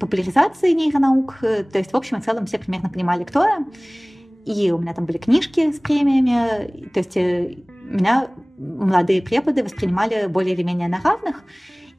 популяризации нейронаук. Э, то есть, в общем и целом, все примерно понимали, кто я. И у меня там были книжки с премиями. То есть, э, меня молодые преподы воспринимали более или менее на равных.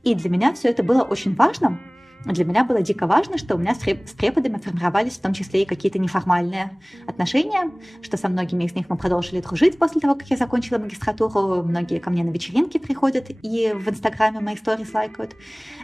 И для меня все это было очень важно, для меня было дико важно, что у меня с преподами формировались в том числе и какие-то неформальные отношения, что со многими из них мы продолжили дружить после того, как я закончила магистратуру. Многие ко мне на вечеринки приходят и в Инстаграме мои истории лайкают.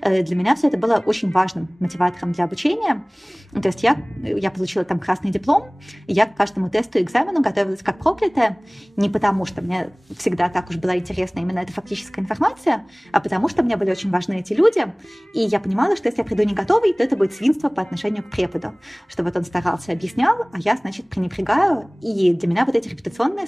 Э, для меня все это было очень важным мотиватором для обучения. То есть я, я получила там красный диплом, и я к каждому тесту и экзамену готовилась как проклятая, не потому что мне всегда так уж была интересна именно эта фактическая информация, а потому что мне были очень важны эти люди, и я понимала, что если приду не готовый, то это будет свинство по отношению к преподу, что вот он старался, объяснял, а я, значит, пренебрегаю, и для меня вот эти репутационные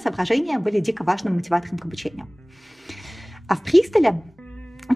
соображения были дико важным мотиватором к обучению. А в Пристоле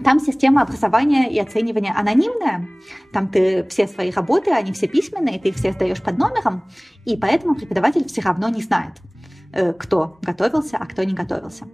там система образования и оценивания анонимная. Там ты все свои работы, они все письменные, ты их все сдаешь под номером, и поэтому преподаватель все равно не знает, э, кто готовился, а кто не готовился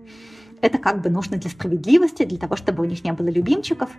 это как бы нужно для справедливости, для того, чтобы у них не было любимчиков.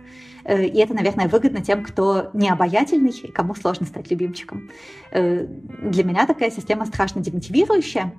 Э, и это, наверное, выгодно тем, кто не обаятельный и кому сложно стать любимчиком. Э, для меня такая система страшно демотивирующая.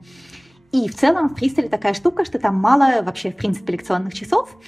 И в целом в Пристоле такая штука, что там мало вообще, в принципе, лекционных часов.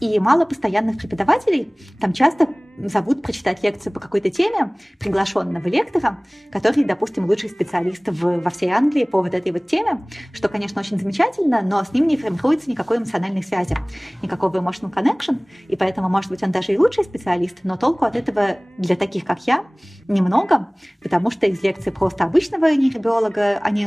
И мало постоянных преподавателей. Там часто зовут прочитать лекцию по какой-то теме приглашенного лектора, который, допустим, лучший специалист в, во всей Англии по вот этой вот теме, что, конечно, очень замечательно, но с ним не формируется никакой эмоциональной связи, никакого emotional connection, и поэтому, может быть, он даже и лучший специалист, но толку от этого для таких, как я, немного, потому что из лекции просто обычного нейробиолога, а не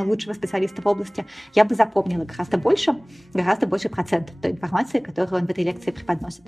лучшего специалиста в области, я бы запомнила гораздо больше, гораздо больше процентов той информации, которую он в этой лекции преподносит.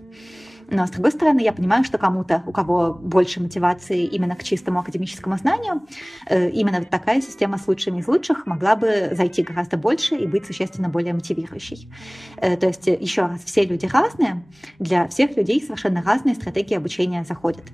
Но, с другой стороны, я понимаю, что кому-то, у кого больше мотивации именно к чистому академическому знанию, э, именно вот такая система с лучшими из лучших могла бы зайти гораздо больше и быть существенно более мотивирующей. Э, то есть, еще раз, все люди разные, для всех людей совершенно разные стратегии обучения заходят.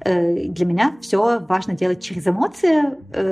Э, для меня все важно делать через эмоции,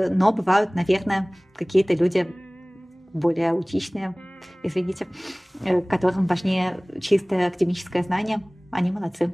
но бывают, наверное, какие-то люди более аутичные, извините, которым важнее чистое академическое знание – они молодцы.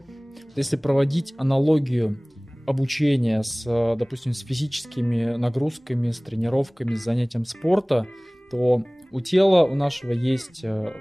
Если проводить аналогию обучения с, допустим, с физическими нагрузками, с тренировками, с занятием спорта, то у тела у нашего есть э,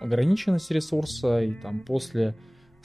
ограниченность ресурса, и там после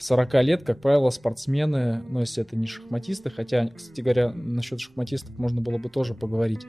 40 лет, как правило, спортсмены, ну, если это не шахматисты, хотя, кстати говоря, насчет шахматистов можно было бы тоже поговорить,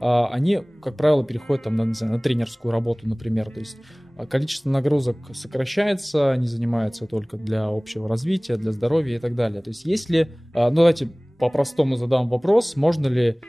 а, они, как правило, переходят там, на, на тренерскую работу, например, то есть а, количество нагрузок сокращается, они занимаются только для общего развития, для здоровья и так далее. То есть если, а, ну, давайте по-простому задам вопрос, можно ли,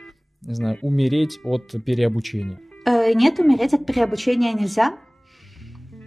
не знаю, умереть от переобучения? Э, нет, умереть от переобучения нельзя.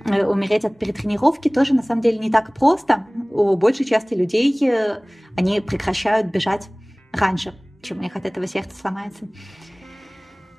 Э, умереть от перетренировки тоже на самом деле не так просто. У большей части людей э, они прекращают бежать раньше, чем у них от этого сердце сломается.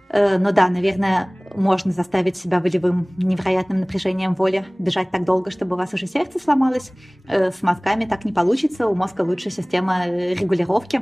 Э, но да, наверное, можно заставить себя волевым невероятным напряжением воли бежать так долго, чтобы у вас уже сердце сломалось. С мозгами так не получится. У мозга лучшая система регулировки.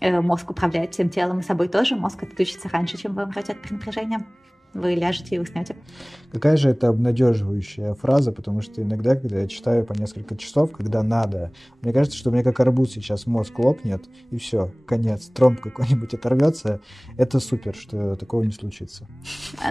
Мозг управляет всем телом и собой тоже. Мозг отключится раньше, чем вы умрете от перенапряжения вы ляжете и уснете. Какая же это обнадеживающая фраза, потому что иногда, когда я читаю по несколько часов, когда надо, мне кажется, что у меня как арбуз сейчас мозг лопнет, и все, конец, тромб какой-нибудь оторвется. Это супер, что такого не случится.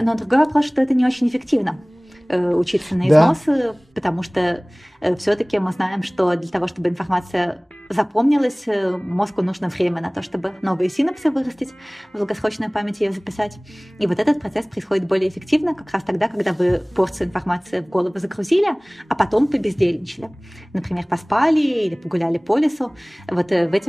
Но другой вопрос, что это не очень эффективно э, учиться на износ, да. потому что э, все-таки мы знаем, что для того, чтобы информация запомнилось, э, мозгу нужно время на то, чтобы новые синапсы вырастить, в долгосрочную память ее записать. И вот этот процесс происходит более эффективно как раз тогда, когда вы порцию информации в голову загрузили, а потом побездельничали. Например, поспали или погуляли по лесу. Вот э, в эти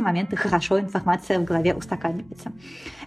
моменты хорошо информация в голове устаканивается.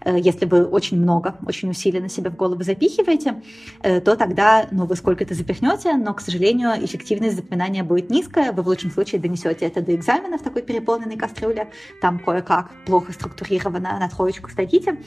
Э, если вы очень много, очень усиленно себе в голову запихиваете, то тогда ну, вы сколько-то запихнете, но, к сожалению, эффективность запоминания будет низкая. Вы в лучшем случае донесете это до экзамена в такой период переполненной кастрюле, там кое-как плохо структурировано на троечку сдадите,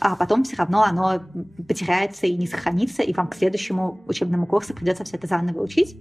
а потом все равно оно потеряется и не сохранится, и вам к следующему учебному курсу придется все это заново учить.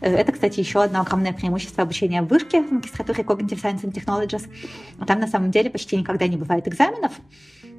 Э, это, кстати, еще одно огромное преимущество обучения в вышке в магистратуре Cognitive Science and Technologies. Там на самом деле почти никогда не бывает экзаменов.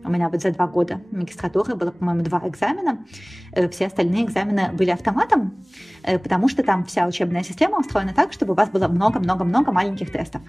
У меня вот за два года магистратуры было, по-моему, два экзамена. Э, все остальные экзамены были автоматом, э, потому что там вся учебная система устроена так, чтобы у вас было много-много-много маленьких тестов.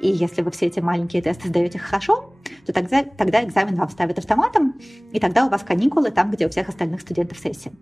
И если вы все эти маленькие тесты сдаете хорошо, то тогда, тогда экзамен вам ставят автоматом, и тогда у вас каникулы там, где у всех остальных студентов сессия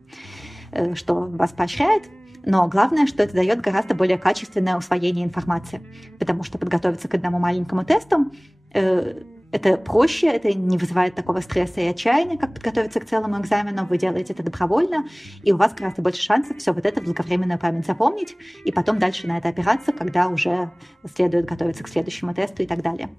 что вас поощряет, но главное, что это дает гораздо более качественное усвоение информации, потому что подготовиться к одному маленькому тесту э, это проще, это не вызывает такого стресса и отчаяния, как подготовиться к целому экзамену. Вы делаете это добровольно, и у вас гораздо больше шансов все вот это в долговременную память запомнить, и потом дальше на это опираться, когда уже следует готовиться к следующему тесту и так далее.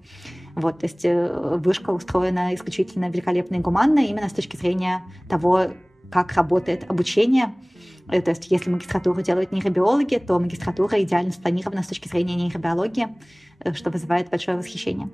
Вот, то есть э, вышка устроена исключительно великолепно и гуманно именно с точки зрения того, как работает обучение, Э, то есть если магистратуру делают нейробиологи, то магистратура идеально спланирована с точки зрения нейробиологии, э, что вызывает большое восхищение.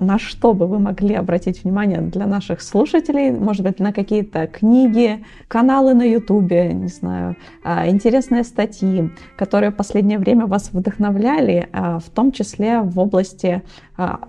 На что бы вы могли обратить внимание для наших слушателей? Может быть, на какие-то книги, каналы на Ютубе, не знаю, а, интересные статьи, которые в последнее время вас вдохновляли, а, в том числе в области, а,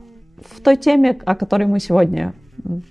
в той теме, о которой мы сегодня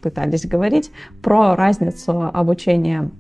пытались говорить, про разницу обучения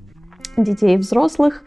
детей и взрослых,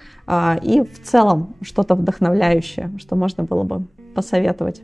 и в целом что-то вдохновляющее, что можно было бы посоветовать.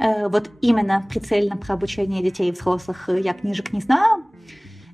Э, вот именно прицельно про обучение детей и взрослых я книжек не знаю.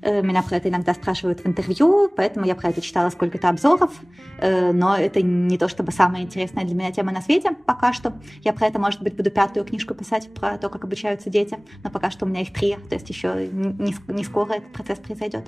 Э, меня про это иногда спрашивают в интервью, поэтому я про это читала сколько-то обзоров, э, но это не то чтобы самая интересная для меня тема на свете пока что. Я про это, может быть, буду пятую книжку писать, про то, как обучаются дети, но пока что у меня их три, то есть еще не, не скоро этот процесс произойдет.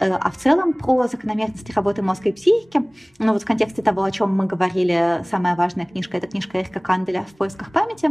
Э, а в целом про закономерности работы мозга и психики, ну вот в контексте того, о чем мы говорили, самая важная книжка — это книжка Эрика Канделя «В поисках памяти».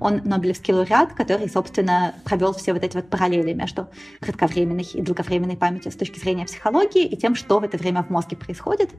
Он Нобелевский лауреат, который, собственно, провел все вот эти вот параллели между кратковременной и долговременной памятью с точки зрения психологии и тем, что в это время в мозге происходит,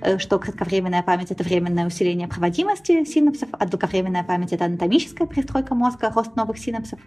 э, что кратковременная память — это временное усиление проводимости синапсов, а долговременная память — это анатомическая пристройка мозга, рост новых синапсов.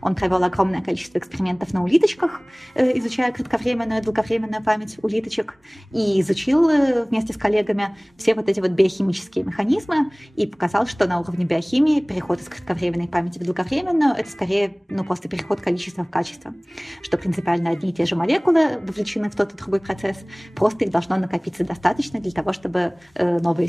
Он провел огромное количество экспериментов на улиточках, э, изучая кратковременную и долговременную память улиточек и изучил э, вместе с коллегами все вот эти вот биохимические механизмы и показал, что на уровне биохимии переход из кратковременной памяти в долговременную — это скорее ну, просто переход количества в качество, что принципиально одни и те же молекулы вовлечены в тот и другой процесс, просто их должно накопиться достаточно для того, чтобы э, новые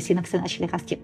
синапсы начали расти.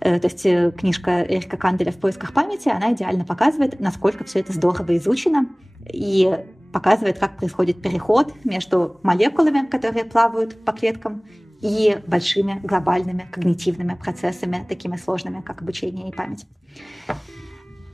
Э, то есть книжка Эрика Канделя «В поисках памяти», она идеально показывает, насколько все это здорово изучено, и показывает, как происходит переход между молекулами, которые плавают по клеткам, и большими глобальными когнитивными процессами, такими сложными, как обучение и память.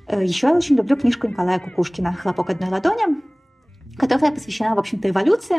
Э, Еще я очень люблю книжку Николая Кукушкина «Хлопок одной ладони», которая посвящена, в общем-то, эволюции,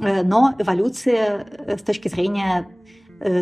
э, но эволюции э, с точки зрения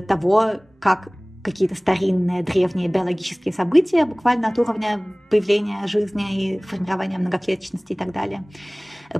того, как какие-то старинные, древние биологические события, буквально от уровня появления жизни и формирования многоклеточности и так далее,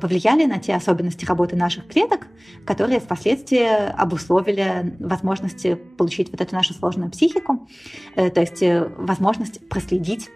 повлияли на те особенности работы наших клеток, которые впоследствии обусловили возможности получить вот эту нашу сложную психику, э, то есть э, возможность проследить,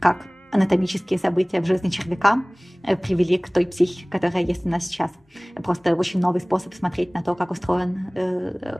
как анатомические события в жизни червяка э, привели к той психике, которая есть у нас сейчас. Просто очень новый способ смотреть на то, как устроен,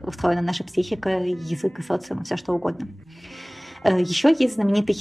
устроена наша психика, язык и социум, все что угодно. Еще есть знаменитый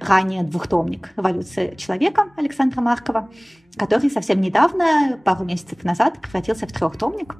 ранее двухтомник «Эволюция человека» Александра Маркова, который совсем недавно, пару месяцев назад, превратился в трехтомник.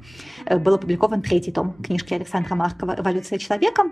Э, был опубликован третий том книжки Александра Маркова «Эволюция человека»,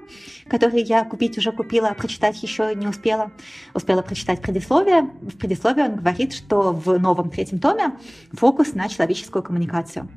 который я купить уже купила, а прочитать еще не успела. Успела прочитать предисловие. В предисловии он говорит, что в новом третьем томе фокус на человеческую коммуникацию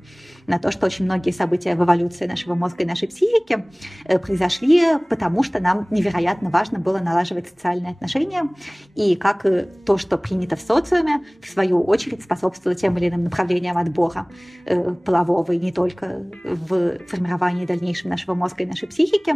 на то, что очень многие события в эволюции нашего мозга и нашей психики э, произошли, потому что нам невероятно важно было налаживать социальные отношения, и как э, то, что принято в социуме, в свою очередь способствовало тем или иным направлениям отбора э, полового и не только в формировании дальнейшем нашего мозга и нашей психики,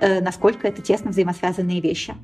насколько это тесно взаимосвязанные вещи.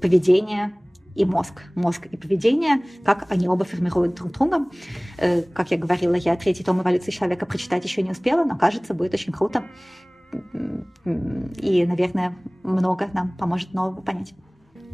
Поведение, и мозг. Мозг и поведение, как они оба формируют друг друга. Э, как я говорила, я третий том эволюции человека прочитать еще не успела, но кажется, будет очень круто. И, наверное, много нам поможет нового понять.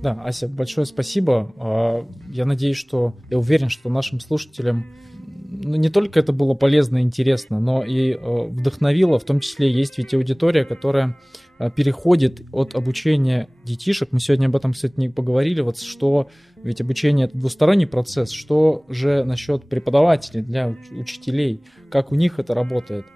Да, Ася, большое спасибо. А, я надеюсь, что я уверен, что нашим слушателям ну, не только это было полезно и интересно, но и э, вдохновило, в том числе есть ведь аудитория, которая э, переходит от обучения детишек. Мы сегодня об этом, кстати, не поговорили, вот что ведь обучение это двусторонний процесс, что же насчет преподавателей для учителей, как у них это работает.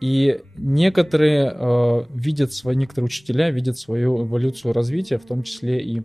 И некоторые э, видят свои, некоторые учителя видят свою эволюцию развития, в том числе и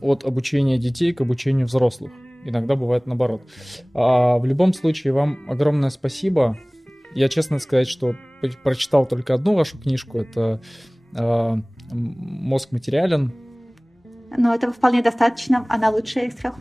от обучения детей к обучению взрослых иногда бывает наоборот. А, в любом случае, вам огромное спасибо. Я, честно сказать, что прочитал только одну вашу книжку, это а, «Мозг материален». Но этого вполне достаточно, она лучшая из трех.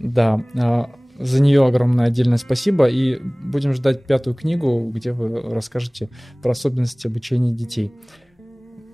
Да, а, за нее огромное отдельное спасибо. И будем ждать пятую книгу, где вы расскажете про особенности обучения детей.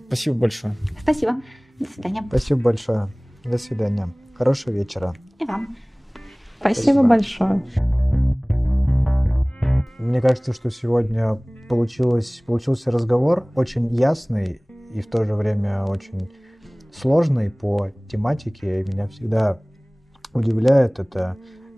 Спасибо большое. Спасибо. До свидания. Спасибо большое. До свидания. Хорошего вечера. И вам. Спасибо, Спасибо. большое. Мне кажется, что сегодня получилось, получился разговор очень ясный и в то же время очень сложный по тематике. И меня всегда удивляет это,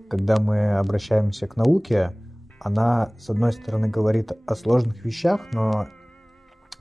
когда мы обращаемся к науке, она, с одной стороны, говорит о сложных вещах, но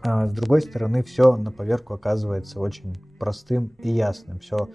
а, с другой стороны, все на поверку оказывается очень простым и ясным. Все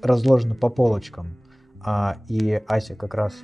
разложено по полочкам. А, и Ася как раз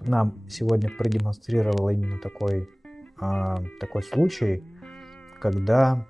нам сегодня продемонстрировала именно такой, а, такой случай, когда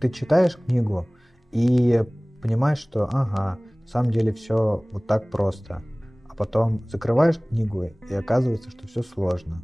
ты читаешь книгу и понимаешь, что ага, на самом деле все вот так просто. А потом закрываешь книгу, и оказывается, что все сложно.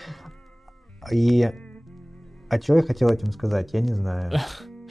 И... А что я хотел этим сказать, я не знаю.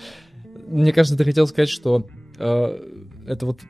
Мне кажется, ты хотел сказать, что э, это вот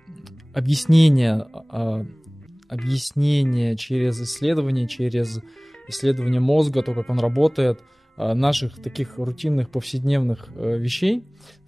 объяснение, э, объяснение через исследование, через исследование мозга, то, как он работает, э, наших таких рутинных повседневных э, вещей,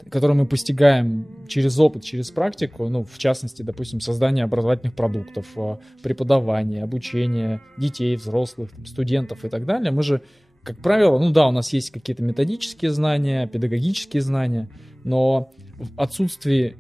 которые мы постигаем через опыт, через практику, ну, в частности, допустим, создание образовательных продуктов, э, преподавание, обучение детей, взрослых, студентов и так далее, мы же как правило, ну да, у нас есть какие-то методические знания, педагогические знания, но в отсутствии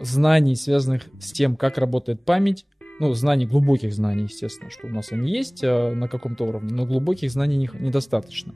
знаний, связанных с тем, как работает память, ну, знаний, глубоких знаний, естественно, что у нас они есть э, на каком-то уровне, но глубоких знаний не, недостаточно.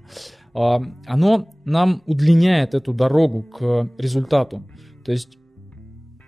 Э, оно нам удлиняет эту дорогу к результату. То есть,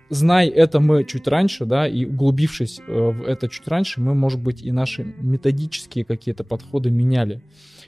знай это мы чуть раньше, да, и углубившись э, в это чуть раньше, мы, может быть, и наши методические какие-то подходы меняли.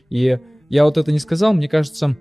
И я вот это не сказал, мне кажется,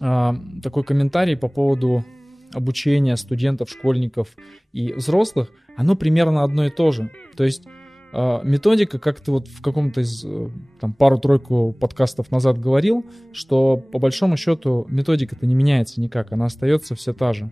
а, такой комментарий по поводу обучения студентов, школьников и взрослых, оно примерно одно и то же. То есть а, методика, как ты вот в каком-то из э, там пару-тройку подкастов назад говорил, что по большому счету методика-то не меняется никак, она остается все та же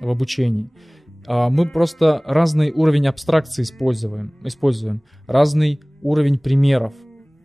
в обучении. А, мы просто разный уровень абстракции используем, используем разный уровень примеров,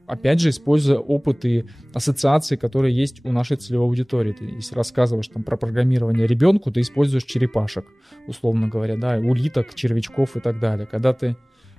опять же, используя опыт и ассоциации, которые есть у нашей целевой аудитории. Ты, если рассказываешь там про программирование ребенку, ты используешь черепашек, условно говоря, да, улиток, червячков и так далее. Когда ты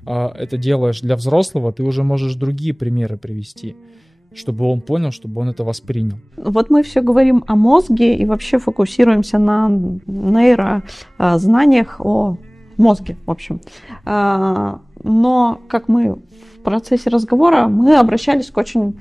а, это делаешь для взрослого, ты уже можешь другие примеры привести чтобы он понял, чтобы он это воспринял. Вот мы все говорим о мозге и вообще фокусируемся на нейрознаниях о мозге, в общем. А, но, как мы в процессе разговора мы обращались к очень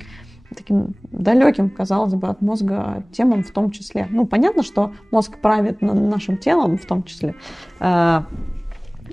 таким далеким, казалось бы, от мозга темам в том числе. Ну, понятно, что мозг правит над нашим телом в том числе. Э,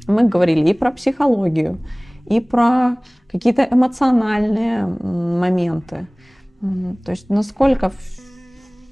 мы говорили и про психологию, и про какие-то эмоциональные моменты. То есть насколько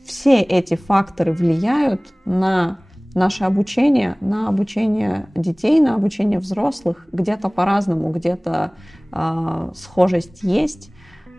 все эти факторы влияют на наше обучение, на обучение детей, на обучение взрослых, где-то по-разному, где-то э, схожесть есть.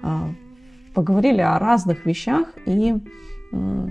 Э, поговорили о разных вещах, и э,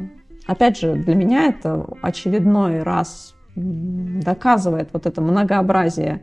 опять же, для меня это очередной раз доказывает вот это многообразие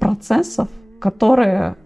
процессов, которые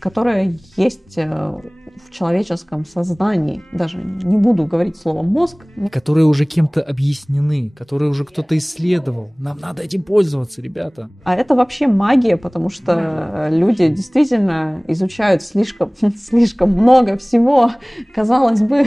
которое есть э, в человеческом сознании. Даже не буду говорить слово мозг. Которые уже кем-то объяснены, которые уже кто-то исследовал. Нам надо этим пользоваться, ребята. А это вообще магия, потому что люди действительно изучают слишком, слишком много всего. Казалось бы,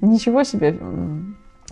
ничего себе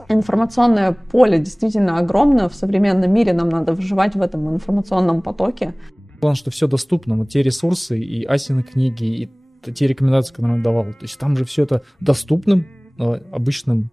информационное поле действительно огромное в современном мире, нам надо выживать в этом информационном потоке. Главное, что все доступно. Вот те ресурсы и Асины книги, и те рекомендации, которые он давал. То есть там же все это доступным э, обычным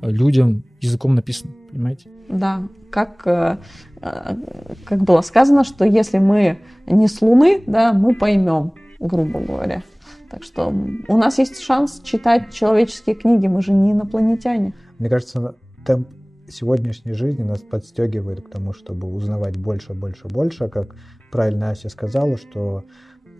э, людям языком написано, понимаете? Да, как, э, как было сказано, что если мы не с Луны, да, мы поймем, грубо говоря. Так что у нас есть шанс читать человеческие книги, мы же не инопланетяне. Мне кажется, темп сегодняшней жизни нас подстегивает к тому, чтобы узнавать больше, больше, больше, как правильно Ася сказала, что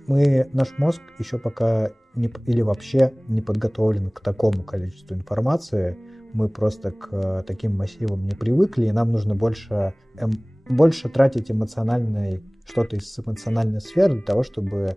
мы, наш мозг еще пока не, или вообще не подготовлен к такому количеству информации. Мы просто к э, таким массивам не привыкли, и нам нужно больше, эм, больше тратить эмоциональной, что-то из эмоциональной сферы для того, чтобы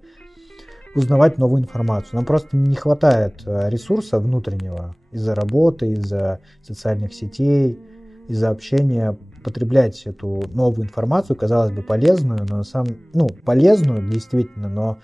узнавать новую информацию. Нам просто не хватает э, ресурса внутреннего из-за работы, из-за социальных сетей, из-за общения потреблять эту новую информацию, казалось бы, полезную, но на самом... Ну, полезную, действительно, но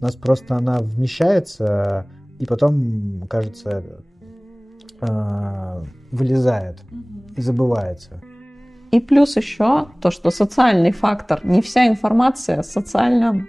у нас просто она вмещается и потом, кажется, а, вылезает и забывается. И плюс еще то, что социальный фактор, не вся информация социально,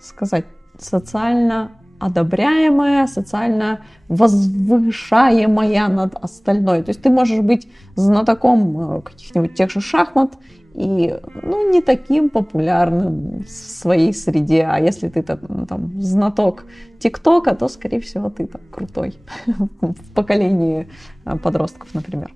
сказать, социально одобряемая, социально возвышаемая над остальной. То есть ты можешь быть знатоком э, каких-нибудь тех же шахмат и ну, не таким популярным в своей среде. А если ты там, там знаток ТикТока, то, скорее всего, ты там крутой в поколении э, подростков, например.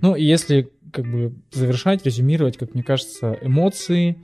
Ну, если как бы завершать, резюмировать, как мне кажется, эмоции,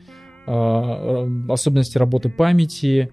особенности работы памяти,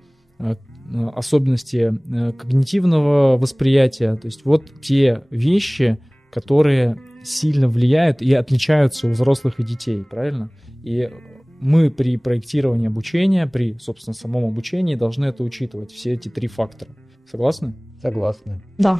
особенности когнитивного восприятия. То есть вот те вещи, которые сильно влияют и отличаются у взрослых и детей, правильно? И мы при проектировании обучения, при, собственно, самом обучении должны это учитывать, все эти три фактора. Согласны? Согласны. Да,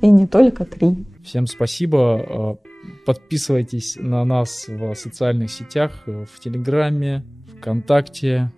и не только три. Всем спасибо. Подписывайтесь на нас в социальных сетях, в Телеграме, ВКонтакте.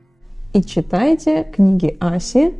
И читайте книги Аси,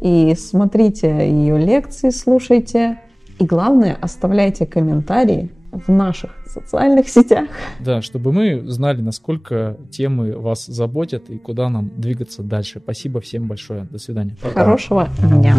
и смотрите ее лекции, слушайте. И главное, оставляйте комментарии в наших социальных сетях. Да, чтобы мы знали, насколько темы вас заботят и куда нам двигаться дальше. Спасибо всем большое. До свидания. Пока. Хорошего дня.